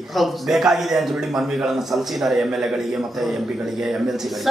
ಬೇಕಾಗಿದೆ ಅಂತ ಹೇಳಿ ಮನವಿಗಳನ್ನು ಸಲ್ಲಿಸಿದ್ದಾರೆ ಎಂ ಎಲ್ ಎಗಳಿಗೆ ಮತ್ತೆ ಎಂ ಪಿಗಳಿಗೆ ಎಂ ಎಲ್ ಸಿಗಳಿಗೆ.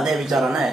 ಅದೇ ವಿಚಾರನೇ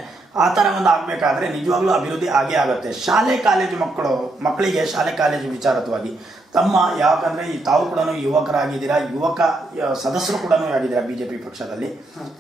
ಆ ಥರ ಒಂದು ಆಗಬೇಕಾದ್ರೆ ನಿಜವಾಗ್ಲೂ ಅಭಿವೃದ್ಧಿ ಆಗೇ ಆಗುತ್ತೆ. ಶಾಲೆ ಕಾಲೇಜು ಮಕ್ಕಳು ಮಕ್ಕಳಿಗೆ ಶಾಲೆ ಕಾಲೇಜು ವಿಚಾರತ್ವಾಗಿ. ತಮ್ಮ ಯಾಕಂದ್ರೆ ಈ ತಾವು ಕೂಡ ಯುವಕರಾಗಿದ್ದೀರಾ ಯುವಕ ಯ- ಸದಸ್ಯರು ಕೂಡ ಆಗಿದ್ದೀರಾ ಬಿಜೆಪಿ ಪಕ್ಷದಲ್ಲಿ?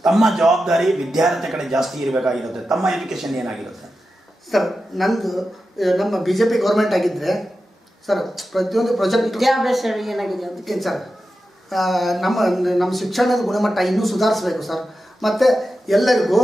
ತಮ್ಮ ಜವಾಬ್ದಾರಿ ವಿದ್ಯಾರ್ಥಿ ಕಡೆ ಜಾಸ್ತಿ ಇರಬೇಕಾಗಿರುತ್ತೆ. ತಮ್ಮ ಎಜುಕೇಶನ್ ಏನಾಗಿರುತ್ತೆ? ಸರ್ ನಂದು ನಮ್ಮ ಬಿಜೆಪಿ ಜೆ ಪಿ ಗೌರ್ಮೆಂಟ್ ಆಗಿದ್ರೆ ಸರ್ ಪ್ರತಿಯೊಂದು ಪ್ರಾಜೆಕ್ಟ್ ವಿದ್ಯಾಭ್ಯಾಸ ಏನಾಗಿದೆ ಸರ್ ನಮ್ಮ ನಮ್ಮ ಶಿಕ್ಷಣದ ಗುಣಮಟ್ಟ ಇನ್ನೂ ಸುಧಾರಿಸಬೇಕು ಸರ್. ಮತ್ತು ಎಲ್ಲರಿಗೂ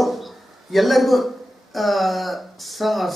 ಎಲ್ಲರಿಗೂ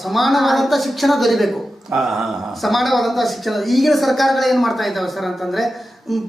ಸಮಾನವಾದಂಥ ಶಿಕ್ಷಣ ದೊರಿಬೇಕು. ಹಾ ಹಾ ಹಾ. ಸಮಾನವಾದಂಥ ಶಿಕ್ಷಣ. ಈಗಿನ ಸರ್ಕಾರಗಳು ಏನು ಮಾಡ್ತಾ ಇದ್ದಾವೆ ಸರ್ ಅಂತಂದ್ರೆ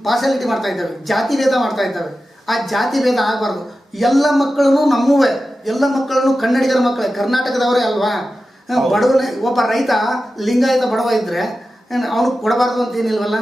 ಪಾರ್ಶಾಲಿಟಿ ಮಾಡ್ತಾ ಇದ್ದಾವೆ ಜಾತಿ ಭೇದ ಮಾಡ್ತಾ ಇದ್ದಾವೆ. ಆ ಜಾತಿ ಭೇದ ಆಗಬಾರ್ದು. ಎಲ್ಲ ಮಕ್ಕಳನ್ನು ನಮ್ಮವೇ ಎಲ್ಲ ಮಕ್ಕಳನ್ನು ಕನ್ನಡಿಗರ ಮಕ್ಕಳೇ ಕರ್ನಾಟಕದವರೇ ಅಲ್ವಾ. ಬಡವನೇ ಒಬ್ಬ ರೈತ ಲಿಂಗಾಯತ ಬಡವ ಇದ್ರೆ ಅವನು ಕೊಡಬಾರ್ದು ಅಂತ ಏನಿಲ್ವಲ್ಲ?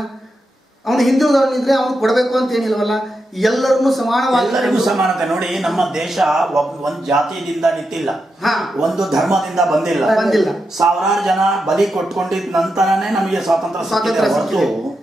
ಅವನು ಹಿಂದುಳಿದವನಿದ್ರೆ ಅವನು ಕೊಡಬೇಕು ಅಂತ ಏನಿಲ್ವಲ್ಲ ಎಲ್ಲರನ್ನೂ ಸಮಾನವಾಗಿ ಎಲ್ಲರಿಗೂ ಸಮಾನತೆ. ನೋಡಿ ನಮ್ಮ ದೇಶ ಒಂದ್ ಜಾತಿಯಿಂದ ನಿಂತಿಲ್ಲ. ಒಂದು ಧರ್ಮದಿಂದ ಬಂದಿಲ್ಲ. ಬಂದಿಲ್ಲ. ಸಾವಿರಾರು ಜನ ಬಲಿ ಕೊಟ್ಕೊಂಡಿದ್ ನಂತರನೇ ನಮಗೆ ಸ್ವಾತಂತ್ರ್ಯ ಸ್ವಾತಂತ್ರ್ಯ ಹೊರತು.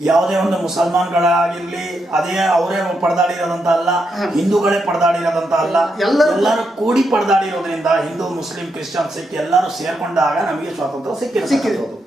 ಯಾವುದೇ ಒಂದು ಮುಸಲ್ಮಾನ್ಗಳಾಗಿರ್ಲಿ ಅದೇ ಅವರೇ ಪಡೆದಾಡಿರೋದಂತ ಅಲ್ಲ ಹಿಂದೂಗಳೇ ಪಡೆದಾಡಿರೋದಂತ ಅಲ್ಲ ಎಲ್ಲರೂ- ಎಲ್ಲರೂ ಕೂಡಿ ಪಡೆದಾಡಿರೋದ್ರಿಂದ ಹಿಂದೂ ಮುಸ್ಲಿಂ ಕ್ರಿಶ್ಚಿಯನ್ ಸಿಖ್ ಎಲ್ಲರೂ ಸೇರ್ಕೊಂಡಾಗ ನಮಗೆ ಸ್ವಾತಂತ್ರ್ಯ ಸಿಕ್ಕಿದೆ.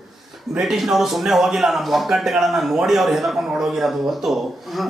ಬ್ರಿಟಿಷ್ನವರು ಸುಮ್ಮನೆ ಹೋಗಿಲ್ಲ. ನಮ್ಮ ಒಗ್ಗಟ್ಟುಗಳನ್ನ ನೋಡಿ ಅವ್ರು ಹೆದರ್ಕೊಂಡು ನೋಡೋಗಿರೋದು ಹೊತ್ತು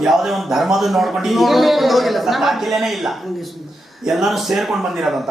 ಯಾವುದೇ ಒಂದು ಧರ್ಮದ ನೋಡ್ಕೊಂಡು ದಾಖಲೆನೇ ಇಲ್ಲ ಎಲ್ಲರೂ ಸೇರ್ಕೊಂಡು ಬಂದಿರೋದಂತ.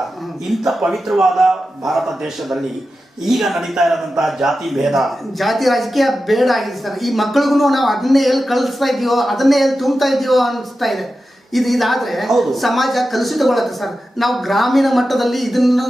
ಇಂಥ ಪವಿತ್ರವಾದ ಭಾರತ ದೇಶದಲ್ಲಿ ಈಗ ನಡೀತಾ ಇರೋದಂತಹ ಜಾತಿ ಭೇದ. ಜಾತಿ ರಾಜಕೀಯ ಬೇಡ ಆಗಿದೆ ಸರ್. ಈ ಮಕ್ಕಳಿಗೂ ನಾವು ಅದನ್ನೇ ಎಲ್ಲಿ ಕಳಿಸ್ತಾ ಇದೀವೋ ಅದನ್ನೇ ಎಲ್ಲಿ ತುಂಬ್ತಾ ಇದೀವೋ ಅನಿಸ್ತಾ ಇದೆ. ಇದು ಇದಾದ್ರೆ ಹೌದು. ಸಮಾಜ ಕಲುಷಿತಗೊಳ್ಳುತ್ತೆ ಸರ್. ನಾವು ಗ್ರಾಮೀಣ ಮಟ್ಟದಲ್ಲಿ ಇದನ್ನ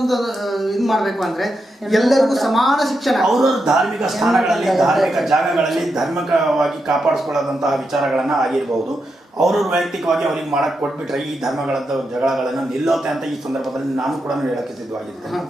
ಇದು ಮಾಡಬೇಕು ಅಂದ್ರೆ ಎಲ್ಲರಿಗೂ ಸಮಾನ ಶಿಕ್ಷಣ. ಅವರ ಧಾರ್ಮಿಕ ಸ್ಥಾನಗಳಲ್ಲಿ ಧಾರ್ಮಿಕ ಜಾಗಗಳಲ್ಲಿ ಧಾರ್ಮಿಕವಾಗಿ ಕಾಪಾಡಿಸ್ಕೊಳ್ಳದಂತಹ ವಿಚಾರಗಳನ್ನ ಆಗಿರ್ಬಹುದು ಅವ್ರವ್ರ ವೈಯಕ್ತಿಕವಾಗಿ ಅವ್ರಿಗೆ ಮಾಡಕ್ ಕೊಟ್ಬಿಟ್ರೆ ಈ ಧರ್ಮಗಳಂತ ಜಗಳಗಳನ್ನ ನಿಲ್ಲೋತೆ ಅಂತ ಈ ಸಂದರ್ಭದಲ್ಲಿ ನಾನು ಕೂಡ ಹೇಳಕ್ಕೆ ಸಿದ್ಧವಾಗಿದ್ದೇನೆ.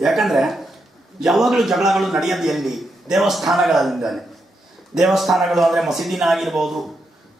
ಯಾಕಂದ್ರೆ ಯಾವಾಗಲೂ ಜಗಳಗಳು ನಡೆಯೋದು ಎಲ್ಲಿ ದೇವಸ್ಥಾನಗಳಿಂದಾನೆ ದೇವಸ್ಥಾನಗಳು ಅಂದ್ರೆ ಮಸೀದಿನ ಆಗಿರ್ಬೋದು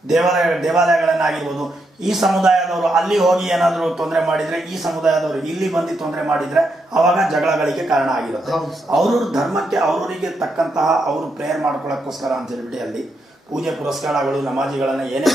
ದೇವಾಲಯ ದೇವಾಲಯಗಳನ್ನಾಗಿರ್ಬೋದು ಈ ಸಮುದಾಯದವರು ಅಲ್ಲಿ ಹೋಗಿ ಏನಾದರೂ ತೊಂದರೆ ಮಾಡಿದ್ರೆ ಈ ಸಮುದಾಯದವರು ಇಲ್ಲಿ ಬಂದು ತೊಂದರೆ ಮಾಡಿದ್ರೆ ಅವಾಗ ಜಗಳಗಳಿಗೆ ಕಾರಣ ಆಗಿರುತ್ತೆ. ಅವ್ರವ್ರ ಧರ್ಮಕ್ಕೆ ಅವ್ರವರಿಗೆ ತಕ್ಕಂತಹ ಅವರು ಪ್ರೇಯರ್ ಮಾಡ್ಕೊಳ್ಳೋಕ್ಕೋಸ್ಕರ ಅಂತ ಹೇಳ್ಬಿಟ್ಟು ಅಲ್ಲಿ ಪೂಜೆ ಪುರಸ್ಕಾರಗಳು ನಮಾಜಿಗಳನ್ನ ಏನೇ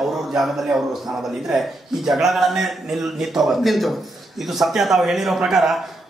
ಅವ್ರವ್ರ ಜಾಗದಲ್ಲಿ ಅವ್ರವ್ರ ಸ್ಥಾನದಲ್ಲಿ ಇದ್ರೆ ಈ ಜಗಳಗಳನ್ನೇ ನಿಲ್ ನಿಂತೋಗುತ್ತೆ. ನಿಂತು ಇದು ಸತ್ಯ. ತಾವು ಹೇಳಿರೋ ಪ್ರಕಾರ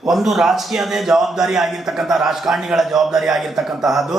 ಒಂದು ರಾಜಕೀಯದೇ ಜವಾಬ್ದಾರಿ ಆಗಿರ್ತಕ್ಕಂಥ ರಾಜಕಾರಣಿಗಳ ಜವಾಬ್ದಾರಿ ಆಗಿರ್ತಕ್ಕಂತಹದ್ದು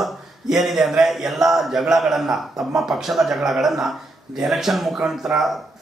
ಏನಿದೆ ಅಂದ್ರೆ ಎಲ್ಲ ಜಗಳಗಳನ್ನ ತಮ್ಮ ಪಕ್ಷದ ಜಗಳಗಳನ್ನ ಎಲೆಕ್ಷನ್ ಮುಖಾಂತರ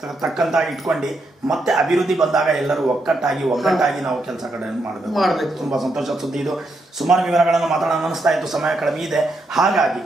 ತಕ್ಕಂತ ಇಟ್ಕೊಂಡು ಮತ್ತೆ ಅಭಿವೃದ್ಧಿ ಬಂದಾಗ ಎಲ್ಲರೂ ಒಕ್ಕಟ್ಟಾಗಿ ಒಗ್ಗಟ್ಟಾಗಿ ನಾವು ಕೆಲಸ ಕಡೆ ಮಾಡಬೇಕು. ಮಾಡಬೇಕು. ತುಂಬಾ ಸಂತೋಷ ಸುದ್ದಿ ಇದು. ಸುಮಾರು ವಿವರಗಳನ್ನು ಮಾತಾಡೋಣ ಅನಿಸ್ತಾ ಇತ್ತು. ಸಮಯ ಕಡಿಮೆ ಇದೆ. ಹಾಗಾಗಿ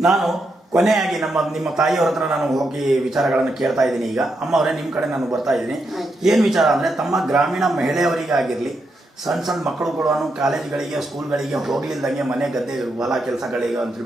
ನಾನು ಕೊನೆಯಾಗಿ ನಮ್ಮ ನಿಮ್ಮ ತಾಯಿಯವ್ರ ಹತ್ರ ನಾನು ಹೋಗಿ ವಿಚಾರಗಳನ್ನು ಕೇಳ್ತಾ ಇದ್ದೀನಿ ಈಗ. ಅಮ್ಮ ಅವರೇ ನಿಮ್ಮ ಕಡೆ ನಾನು ಬರ್ತಾ ಇದ್ದೀನಿ. ಏನು ವಿಚಾರ ಅಂದರೆ ತಮ್ಮ ಗ್ರಾಮೀಣ ಮಹಿಳೆಯರಿಗಾಗಿರಲಿ ಸಣ್ಣ ಸಣ್ಣ ಮಕ್ಕಳುಗಳು ಕಾಲೇಜ್ಗಳಿಗೆ ಸ್ಕೂಲ್ಗಳಿಗೆ ಹೋಗ್ಲಿಲ್ದಂಗೆ ಮನೆ ಗದ್ದೆ ಹೊಲ ಕೆಲಸಗಳಿಗೆ ಅಂತ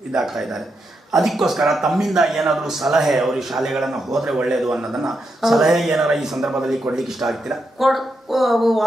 ಇದಾಗ್ತಾ ಇದ್ದಾರೆ. ಅದಕ್ಕೋಸ್ಕರ ತಮ್ಮಿಂದ ಏನಾದರೂ ಸಲಹೆ ಅವ್ರಿಗೆ ಶಾಲೆಗಳನ್ನು ಹೋದ್ರೆ ಒಳ್ಳೆಯದು ಅನ್ನೋದನ್ನ ಸಲಹೆ ಏನಾರ ಈ ಸಂದರ್ಭದಲ್ಲಿ ಕೊಡ್ಲಿಕ್ಕೆ ಇಷ್ಟ ಆಗ್ತೀರಾ? ಕೊಡ್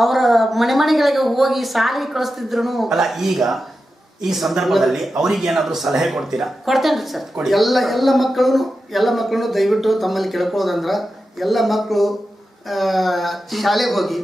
ಅವರ ಮನೆ ಮನೆಗಳಿಗೆ ಹೋಗಿ ಸಾಲಿ ಕಳಿಸ್ತಿದ್ರು ಅಲ್ಲ ಈಗ ಈ ಸಂದರ್ಭದಲ್ಲಿ ಅವರಿಗೆ ಏನಾದರೂ ಸಲಹೆ ಕೊಡ್ತೀರಾ? ಕೊಡ್ತೇನ್ರಿ ಸರ್. ಕೊಡಿ. ಎಲ್ಲ ಎಲ್ಲ ಮಕ್ಕಳು ಎಲ್ಲ ಮಕ್ಕಳು ದಯವಿಟ್ಟು ತಮ್ಮಲ್ಲಿ ಕೇಳ್ಕೊಳ್ಳೋದಂದ್ರ ಎಲ್ಲ ಮಕ್ಕಳು ಶಾಲೆಗೆ ಹೋಗಿ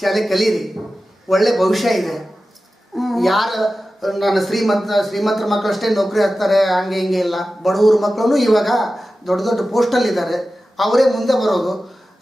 ಶಾಲೆ ಕಲೀರಿ. ಒಳ್ಳೆ ಭವಿಷ್ಯ ಇದೆ. ಯಾರ ನಾನು ಶ್ರೀಮಂತ, ಶ್ರೀಮಂತರ ಮಕ್ಕಳಷ್ಟೇ ನೌಕರಿ ಆಗ್ತಾರೆ, ಹಂಗೆ ಹಿಂಗೆ ಇಲ್ಲ. ಬಡವ್ರ ಮಕ್ಕಳು ಇವಾಗ ದೊಡ್ಡ ದೊಡ್ಡ ಪೋಸ್ಟಲ್ಲಿದ್ದಾರೆ ಅವರೇ ಮುಂದೆ ಬರೋದು.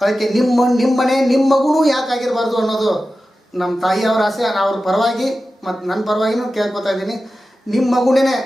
ಅದಕ್ಕೆ ನಿಮ್ಮ ನಿಮ್ಮ ಮನೆ, ನಿಮ್ಮ ಮಗುನೂ ಯಾಕೆ ಆಗಿರಬಾರ್ದು ಅನ್ನೋದು ನಮ್ಮ ತಾಯಿಯವರ ಆಸೆ ಅವ್ರ ಪರವಾಗಿ ಮತ್ತು ನನ್ನ ಪರವಾಗಿನೂ ಕೇಳ್ಕೊತಾ ಇದ್ದೀನಿ. ನಿಮ್ಮ ಮಗುನೇ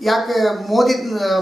ಯಾಕೆ ಮೋದಿ,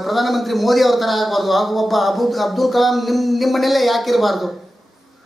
ಪ್ರಧಾನಮಂತ್ರಿ ಮೋದಿ ಅವ್ರ ಥರ ಆಗಬಾರ್ದು? ಹಾಗೂ ಒಬ್ಬ ಅಬು, ಅಬ್ದುಲ್ ಕಲಾಂ ನಿಮ್ಮ ನಿಮ್ಮ ಯಾಕಿರಬಾರ್ದು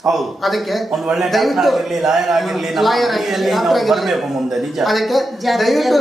ಹೌದು. ಅದಕ್ಕೆ ಒಂದು ಒಳ್ಳೆ ದಯವಿಟ್ಟು ಲಾಯರ್ ಆಗಿರಲಿ ಲಾಯರ್ ಆಗಿರಲಿ ಬರಬೇಕು ಮುಂದೆ ನಿಜ. ಅದಕ್ಕೆ ದಯವಿಟ್ಟು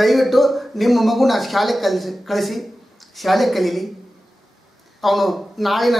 ದಯವಿಟ್ಟು ನಿಮ್ಮ ಮಗುನ ಶಾಲೆ ಕಲಿಸಿ ಕಳಿಸಿ ಶಾಲೆ ಕಲೀಲಿ. ಅವನು ನಾಳಿನ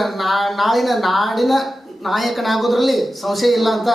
ನಾಳಿನ ನಾಡಿನ ನಾಯಕನಾಗೋದ್ರಲ್ಲಿ ಸಂಶಯ ಇಲ್ಲ ಅಂತ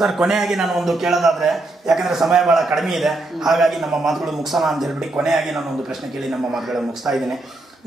ಸರ್ ಕೊನೆಯಾಗಿ ನಾನು ಒಂದು ಕೇಳೋದಾದ್ರೆ ಯಾಕಂದ್ರೆ ಸಮಯ ಬಹಳ ಕಡಿಮೆ ಇದೆ. ಹಾಗಾಗಿ ನಮ್ಮ ಮಾತುಗಳು ಮುಗಿಸೋಣ ಅಂತ ಹೇಳ್ಬಿಟ್ಟು ಕೊನೆಯಾಗಿ ನಾನು ಒಂದು ಪ್ರಶ್ನೆ ಕೇಳಿ ನಮ್ಮ ಮಾತುಗಳನ್ನು ಮುಗಿಸ್ತಾ ಇದ್ದೇನೆ.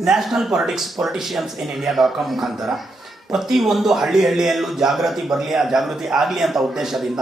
National politics politicians in India dot com ಮುಖಾಂತರ ಪ್ರತಿ ಒಂದು ಹಳ್ಳಿ ಹಳ್ಳಿಯಲ್ಲೂ ಜಾಗೃತಿ ಬರಲಿ, ಆ ಜಾಗೃತಿ ಆಗಲಿ ಅಂತ ಉದ್ದೇಶದಿಂದ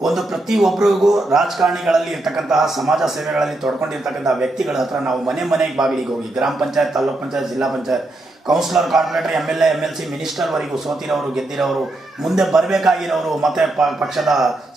ಒಂದು ಪ್ರತಿಯೊಬ್ಬರಿಗೂ ರಾಜಕಾರಣಿಗಳಲ್ಲಿ ಇರ್ತಕ್ಕಂತಹ ಸಮಾಜ ಸೇವೆಗಳಲ್ಲಿ ತೊಡ್ಕೊಂಡಿರ್ತಕ್ಕಂಥ ವ್ಯಕ್ತಿಗಳ ಹತ್ರ ನಾವು ಮನೆ ಮನೆಗೆ ಬಾಗಿಲಿಗೆ ಹೋಗಿ, ಗ್ರಾಮ panchayat, taluk panchayat, zilla panchayat councillor corporator M L A M L C ಮಿನಿಸ್ಟರ್ವರೆಗೂ ಸೋತಿರೋರು, ಗೆದ್ದಿರೋರು, ಮುಂದೆ ಬರಬೇಕಾಗಿರೋರು, ಮತ್ತು ಪಕ್ಷದ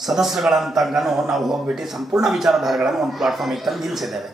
ಸದಸ್ಯರುಗಳಂತಂಗನು ನಾವು ಹೋಗ್ಬಿಟ್ಟು ಸಂಪೂರ್ಣ ವಿಚಾರಧಾರೆಗಳನ್ನು ಒಂದು ಪ್ಲಾಟ್ಫಾರ್ಮಿಗೆ ತಂದು ನಿಲ್ಲಿಸಿದ್ದೇವೆ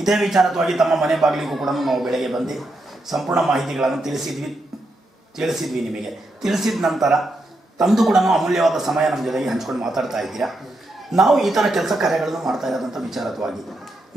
ಇದೇ ವಿಚಾರತ್ವಾಗಿ ತಮ್ಮ ಮನೆ ಬಾಗಿಲಿಗೂ ಕೂಡ ನಾವು ಬೆಳಗ್ಗೆ ಬಂದು ಸಂಪೂರ್ಣ ಮಾಹಿತಿಗಳನ್ನು ತಿಳಿಸಿದ್ವಿ. ತಿಳಿಸಿದ್ವಿ ನಿಮಗೆ. ತಿಳಿಸಿದ ನಂತರ ತಂದು ಕೂಡ ಅಮೂಲ್ಯವಾದ ಸಮಯ ನಮ್ಮ ಜೊತೆಗೆ ಹಂಚ್ಕೊಂಡು ಮಾತಾಡ್ತಾ ಇದ್ದೀರಾ? ನಾವು ಈ ಥರ ಕೆಲಸ ಕಾರ್ಯಗಳನ್ನು ಮಾಡ್ತಾ ಇರೋದಂಥ ವಿಚಾರತ್ವಾಗಿ.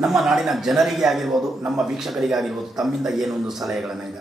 ನಮ್ಮ ನಾಡಿನ ಜನರಿಗೆ ಆಗಿರ್ಬೋದು ನಮ್ಮ ವೀಕ್ಷಕರಿಗೆ ಆಗಿರ್ಬೋದು ತಮ್ಮಿಂದ ಏನೊಂದು ಸಲಹೆಗಳನ್ನು ಈಗ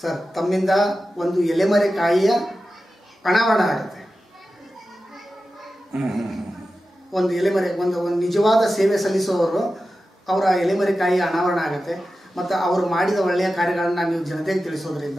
ಸರ್ ತಮ್ಮಿಂದ ಒಂದು ಎಲೆಮರೆ ಕಾಯಿಯ ಅನಾವರಣ ಆಗುತ್ತೆ. ಒಂದು ಎಲೆಮರೆ ಒಂದು ಒಂದು ನಿಜವಾದ ಸೇವೆ ಸಲ್ಲಿಸುವವರು ಅವರ ಎಲೆಮರಿಕಾಯಿ ಅನಾವರಣ ಆಗುತ್ತೆ. ಮತ್ತು ಅವರು ಮಾಡಿದ ಒಳ್ಳೆಯ ಕಾರ್ಯಗಳನ್ನು ನೀವು ಜನತೆಗೆ ತಿಳಿಸೋದ್ರಿಂದ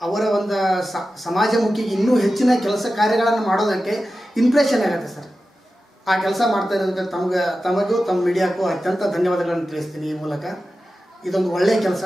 ಅವರ ಒಂದು ಸ- ಸಮಾಜಮುಖಿಗೆ ಇನ್ನೂ ಹೆಚ್ಚಿನ ಕೆಲಸ ಕಾರ್ಯಗಳನ್ನು ಮಾಡೋದಕ್ಕೆ ಇಂಪ್ರೆಷನ್ ಆಗುತ್ತೆ ಸರ್. ಆ ಕೆಲಸ ಮಾಡ್ತಾ ಇರೋದಕ್ಕೆ ತಮಗೆ, ತಮಗೂ ತಮ್ಮ ಮೀಡಿಯಾಕ್ಕೂ ಅತ್ಯಂತ ಧನ್ಯವಾದಗಳನ್ನು ತಿಳಿಸ್ತೀನಿ ಈ ಮೂಲಕ. ಇದೊಂದು ಒಳ್ಳೆಯ ಕೆಲಸ.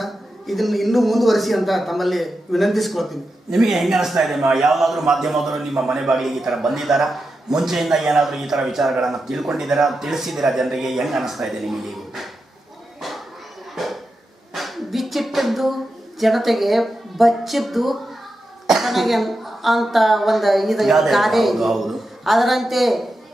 ಇದನ್ನು ಇನ್ನೂ ಮುಂದುವರಿಸಿ ಅಂತ ತಮ್ಮಲ್ಲಿ ವಿನಂತಿಸ್ಕೊಳ್ತೀನಿ. ನಿಮಗೆ ಹೆಂಗೆ ಅನಿಸ್ತಾ ಇದೆ ಯಾವಾದರೂ ಮಾಧ್ಯಮದವರು ನಿಮ್ಮ ಮನೆ ಬಾಗಿಲಿಗೆ ಈ ಥರ ಬಂದಿದ್ದಾರಾ? ಮುಂಚೆಯಿಂದ ಏನಾದರೂ ಈ ಥರ ವಿಚಾರಗಳನ್ನು ತಿಳ್ಕೊಂಡಿದ್ದೀರಾ? ತಿಳಿಸಿದ್ದೀರಾ ಜನರಿಗೆ? ಹೆಂಗೆ ಅನಿಸ್ತಾ ಇದೆ ನಿಮಗೆ ಜನತೆಗೆ ಬಚ್ಚಿದ್ದು ನನಗೆ ಅಂತ ಒಂದು ಇದು ಗಾದೆ ಇದೆ. ಅದರಂತೆ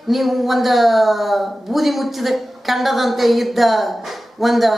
ನೀವು ಒಂದು ಬೂದಿ ಮುಚ್ಚಿದ ಕಂಡದಂತೆ ಇದ್ದ ಒಂದು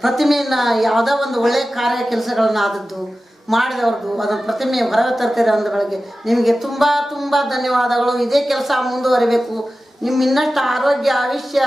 ಪ್ರತಿಮೆಯನ್ನು ಯಾವುದೋ ಒಂದು ಒಳ್ಳೆಯ ಕಾರ್ಯ ಕೆಲಸಗಳನ್ನ ಆದದ್ದು ಮಾಡಿದವ್ರದ್ದು ಅದನ್ನು ಪ್ರತಿಮೆ ಹೊರಗೆ ತರ್ತೀರ ಒಂದು ಬೆಳಗ್ಗೆ. ನಿಮಗೆ ತುಂಬ ತುಂಬ ಧನ್ಯವಾದಗಳು. ಇದೇ ಕೆಲಸ ಮುಂದುವರಿಬೇಕು. ನಿಮ್ಮ ಇನ್ನಷ್ಟು ಆರೋಗ್ಯ ಆಯುಷ್ಯ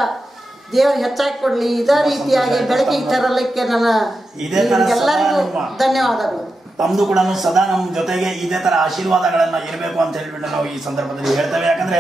ದೇವರು ಹೆಚ್ಚಾಗಿ ಕೊಡಲಿ. ಇದೇ ರೀತಿಯಾಗಿ ಬೆಳಕಿಗೆ ತರಲಿಕ್ಕೆ ನನ್ನ ಎಲ್ಲರಿಗೂ ಧನ್ಯವಾದಗಳು. ತಮ್ದು ಕೂಡ ಸದಾ ನಮ್ಮ ಜೊತೆಗೆ ಇದೇ ಥರ ಆಶೀರ್ವಾದಗಳನ್ನ ಇರಬೇಕು ಅಂತ ಹೇಳ್ಬಿಟ್ಟು ನಾವು ಈ ಸಂದರ್ಭದಲ್ಲಿ ಹೇಳ್ತೇವೆ. ಯಾಕಂದ್ರೆ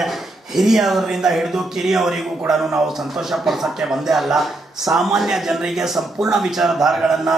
ಹಿರಿಯವರಿಂದ ಹಿಡಿದು ಕಿರಿಯವರಿಗೂ ಕೂಡ ನಾವು ಸಂತೋಷ ಪಡಿಸಕ್ಕೆ ಒಂದೇ ಅಲ್ಲ ಸಾಮಾನ್ಯ ಜನರಿಗೆ ಸಂಪೂರ್ಣ ವಿಚಾರಧಾರೆಗಳನ್ನ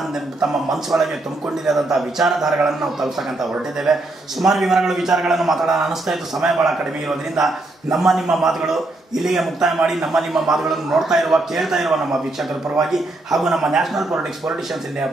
ತಮ್ಮ ಮನಸ್ಸೊಳಗೆ ತುಂಬಿಕೊಂಡಿರೋದಂತಹ ವಿಚಾರಧಾರೆಗಳನ್ನು ನಾವು ತಲುಪಕ್ಕಂತ ಹೊರಟಿದ್ದೇವೆ. ಸುಮಾರು ವಿವರಗಳು ವಿಚಾರಗಳನ್ನು ಮಾತಾಡೋಣ. ಅನಿಸ್ತಾ ಇತ್ತು ಸಮಯ ಬಹಳ ಕಡಿಮೆ ಇರೋದ್ರಿಂದ ನಮ್ಮ ನಿಮ್ಮ ಮಾತುಗಳು ಇಲ್ಲಿಗೆ ಮುಕ್ತಾಯ ಮಾಡಿ ನಮ್ಮ ನಿಮ್ಮ ಮಾತುಗಳನ್ನು ನೋಡ್ತಾ ಇರುವ ಕೇಳ್ತಾ ಇರುವ ನಮ್ಮ ವೀಕ್ಷಕರ ಪರವಾಗಿ ಹಾಗೂ ನಮ್ಮ national politics politicians India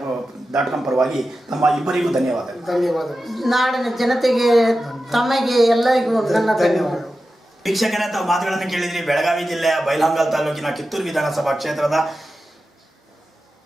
dot com ಪರವಾಗಿ ತಮ್ಮ ಇಬ್ಬರಿಗೂ ಧನ್ಯವಾದಗಳು. ಧನ್ಯವಾದಗಳು. ನಾಡಿನ ಜನತೆಗೆ ತಮಗೆ ಎಲ್ಲರಿಗೂ ನನ್ನ ಧನ್ಯವಾದಗಳು. ವೀಕ್ಷಕರೇ ತಾವು ಮಾತುಗಳನ್ನು ಕೇಳಿದ್ರಿ ಬೆಳಗಾವಿ ಜಿಲ್ಲೆಯ ಬೈಲಾಂಗಲ್ ತಾಲೂಕಿನ ಕಿತ್ತೂರು ವಿಧಾನಸಭಾ ಕ್ಷೇತ್ರದ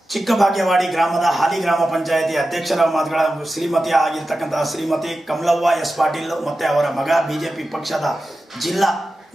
ಚಿಕ್ಕಭಾಗ್ಯವಾಡಿ ಗ್ರಾಮದ ಹಾಲಿ ಗ್ರಾಮ ಪಂಚಾಯತಿ ಅಧ್ಯಕ್ಷರ ಮಾತುಗಳ ಶ್ರೀಮತಿ ಆಗಿರ್ತಕ್ಕಂತಹ ಶ್ರೀಮತಿ ಕಮಲವ್ವ ಎಸ್ ಪಾಟೀಲ್ ಮತ್ತೆ ಅವರ ಮಗ ಬಿಜೆಪಿ ಪಕ್ಷದ ಜಿಲ್ಲಾ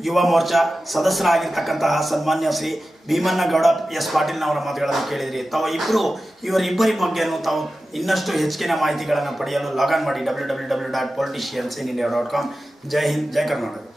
ಯುವ ಮೋರ್ಚಾ ಸದಸ್ಯರಾಗಿರ್ತಕ್ಕಂತಹ ಸನ್ಮಾನ್ಯ ಶ್ರೀ ಭೀಮಣ್ಣಗೌಡ ಎಸ್ ಪಾಟೀಲ್ನವರ ಮಾತುಗಳನ್ನು ಕೇಳಿದ್ರಿ. ತಾವು ಇಬ್ಬರು ಇವರಿಬ್ಬರಿ ಬಗ್ಗೆಯೂ ತಾವು ಇನ್ನಷ್ಟು ಹೆಚ್ಚಿನ ಮಾಹಿತಿಗಳನ್ನು ಪಡೆಯಲು ಲಾಗಾನ್ ಮಾಡಿ W W W dot politicians in India dot com Jai Hind, Jai Karnataka.